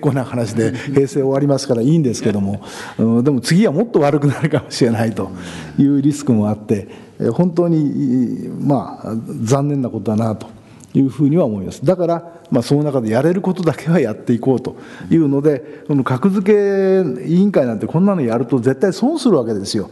構な話で平成終わりますからいいんですけども、うん、でも次はもっと悪くなるかもしれないというリスクもあって本当にまあ残念なことだなと。いうふうには思いますだから、まあ、その中でやれることだけはやっていこうというのでこの格付け委員会なんてこんなのやると絶対損するわけですよ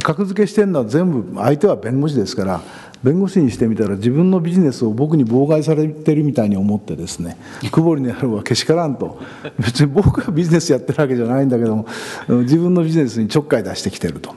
格付けしてるのは全部相手は弁護士ですから弁護士にしてみたら自分のビジネスを僕に妨害されてるみたいに思ってですね久保になるはけしからんと別に僕がビジネスやってるわけじゃないんだけども自分のビジネスにちょっかい出してきてると。っ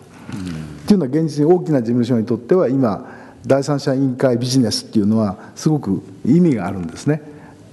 ていうのは現実に大きな事務所にとっては今第三者委員会ビジネスっていうのはすごく意味があるんですね。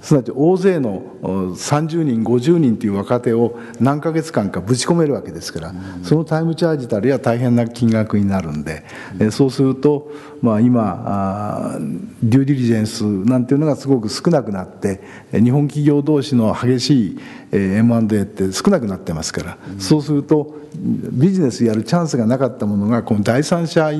すなわち大勢の30人50人という若手を何ヶ月間かぶち込めるわけですから、そのタイムチャージたりは大変な金額になるんで、うそうすると、まあ、今デューディリジェンスなんていうのがすごく少なくなって日本企業同士の激しい M&A って少なくなってますから、そうするとビジネスやるチャンスがなかったものがこの第三者委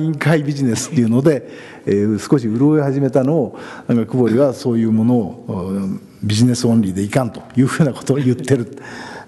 員会ビジネスっていうので、えー、少し潤い始めたのをなんか久保里はそういうものをビジネスオンリーでいかんというふうなことを言ってる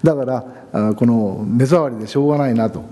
だからこの目障りでしょうがないなと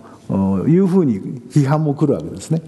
いうふうに批判も来るわけですね。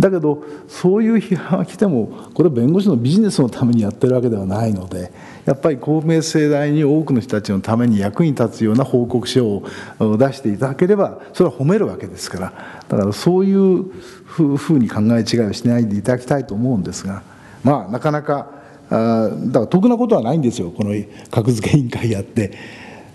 だけどそういう批判が来てもこれは弁護士のビジネスのためにやってるわけではないのでやっぱり公明正大に多くの人たちのために役に立つような報告書を出していただければそれは褒めるわけですからだからそういうふうに考え違いをしないでいただきたいと思うんですがまあなかなかあだから得なことはないんですよこの格付け委員会やって。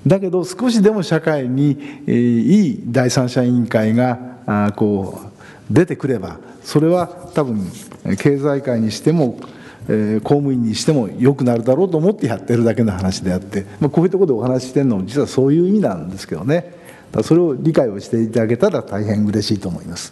だけど少しでも社会に、いい第三者委員会がこう出てくればそれは多分経済界にしても、えー、公務員にしても良くなるだろうと思ってやってるだけの話であって、まあ、こういうところでお話ししてるのも実はそういう意味なんですけどね。それを理解をしていただけたら大変嬉しいと思います。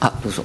あどうぞ。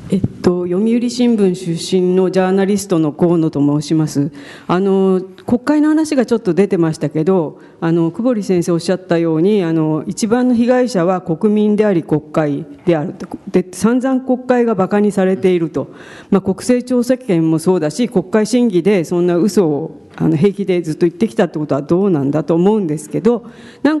えっと、読売新聞出身のジャーナリストの河野と申します。あの国会の話がちょっと出てましたけどあの久保利先生おっしゃったようにあの一番の被害者は国民であり国会であると。で散々国会が馬鹿にされていると、まあ、国政調査権もそうだし国会審議でそんな嘘をあの平気でずっと言ってきたってことはどうなんだと思うんですけどなん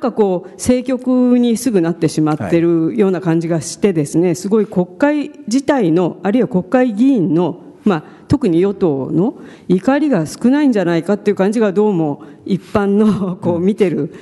かこう政局にすぐなってしまってるような感じがしてですねすごい国会自体のあるいは国会議員のまあ、特に与党の怒りが少ないんじゃないかっていう感じがどうも一般のこう見てる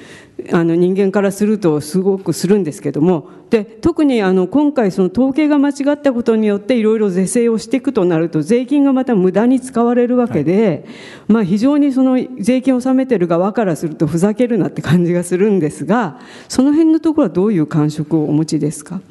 あの人間からするとすごくするんですけども。で特にあの今回その統計が間違ったことによっていろいろ是正をしていくとなると税金がまた無駄に使われるわけで、まあ、非常にその税金を納めてる側からするとふざけるなって感じがするんですがその辺のところはどういう感触をお持ちですか？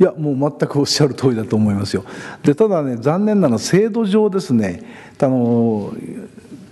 いやもう全くおっしゃる通りだと思いますよ。でただね残念なのは制度上ですねあの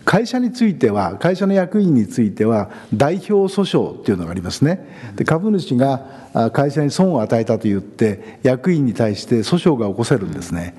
会社については会社の役員については代表訴訟っていうのがありますね。で株主が会社に損を与えたと言って役員に対して訴訟が起こせるんですね。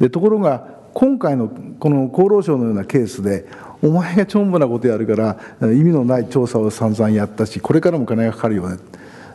でところが今回のこの厚労省のようなケースでお前がちょんぼなことやるから意味のない調査を散々やったしこれからも金がかかるよね。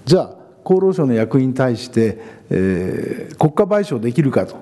じゃあ厚労省の役員に対して、えー、国家賠償できるかと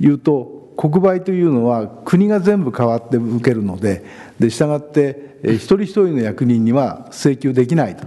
いうと国賠というのは国が全部代わって受けるのでで従って、えー、一人一人の役人には請求できないと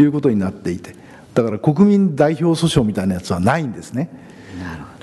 いうことになっていてだから国民代表訴訟みたいなやつはないんですね。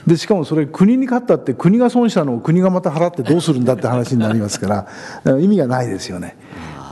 でしかもそれ国に勝ったって国が損したのを国がまた払ってどうするんだって話になりますから意味がないですよね。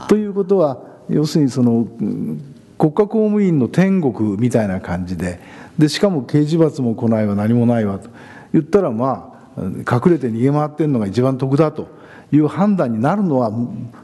ということは要するにその国家公務員の天国みたいな感じででしかも刑事罰も来ないわ何もないわと。言ったらまあ隠れて逃げ回ってるのが一番得だという判断になるのは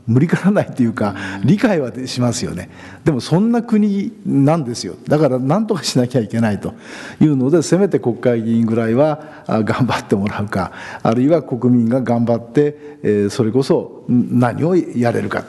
無理からないというか理解はしますよね。でもそんな国なんですよ。だから何とかしなきゃいけないというのでせめて国会議員ぐらいは頑張ってもらうかあるいは国民が頑張ってそれこそ何をやれるか。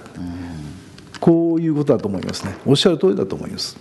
こういうことだと思いますね。おっしゃる通りだと思います。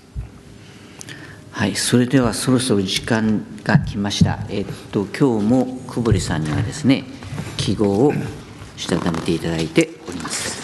はいそれではそろそろ時間が来ました。えっと今日も久保利さんにはですね記号をしたためていただいております。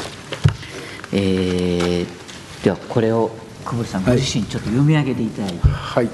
えー、ではこれを久保利さんご自身ちょっと読み上げていただいて。はい、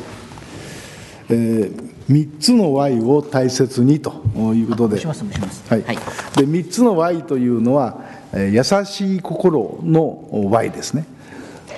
えー3つの Y を大切にということで、はい、で3つの Y というのは優しい心の Y ですね。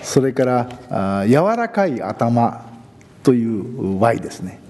それから柔らかい頭という Y ですね。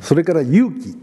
それから勇気。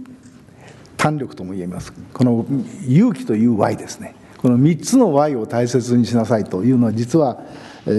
胆力とも言えます。この勇気という Y ですね。この3つの Y を大切にしなさいというのは実は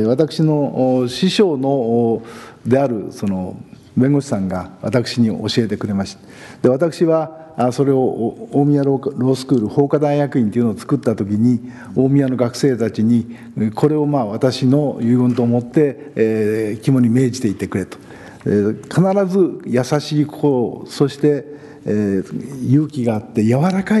私の師匠のであるその弁護士さんが私に教えてくれました。で私はそれを大宮ロースクール法科大学院というのを作った時に大宮の学生たちにこれをまあ私の遺言と思って、えー肝に銘じていてくれと、えー必ず優しい心そして、えー勇気があって柔らか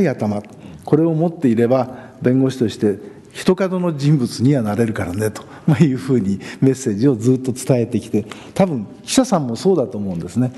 い頭これを持っていれば弁護士として人角の人物にはなれるからねと、まあ、いうふうにメッセージをずっと伝えてきて多分記者さんもそうだと思うんですね、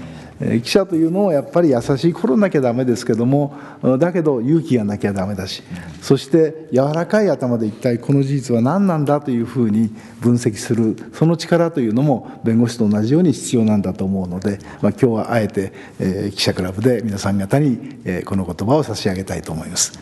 記者というのはやっぱり優しい心なきゃダメですけどもだけど勇気がなきゃダメだしそして柔らかい頭で一体この事実は何なんだというふうに分析するその力というのも弁護士と同じように必要なんだと思うので、まあ、今日はあえて、えー記者クラブで皆さん方に、えーこの言葉を差し上げたいと思います。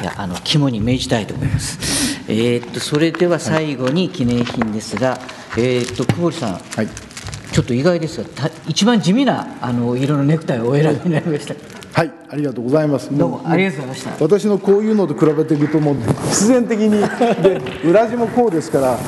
いやあの肝に銘じたいと思います。えーっとそれでは最後に記念品ですが、えーっと久保利さん、はいちょっと意外ですが、た一番地味なあの色のネクタイをお選びになりました。はい、ありがとうございます。どうもありがとうございました。私のこういうのと比べていくともう必然的に で裏地もこうですから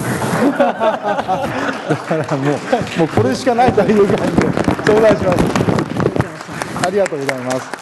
だからもうもうこれしかないという感じで頂戴しますありがとうございます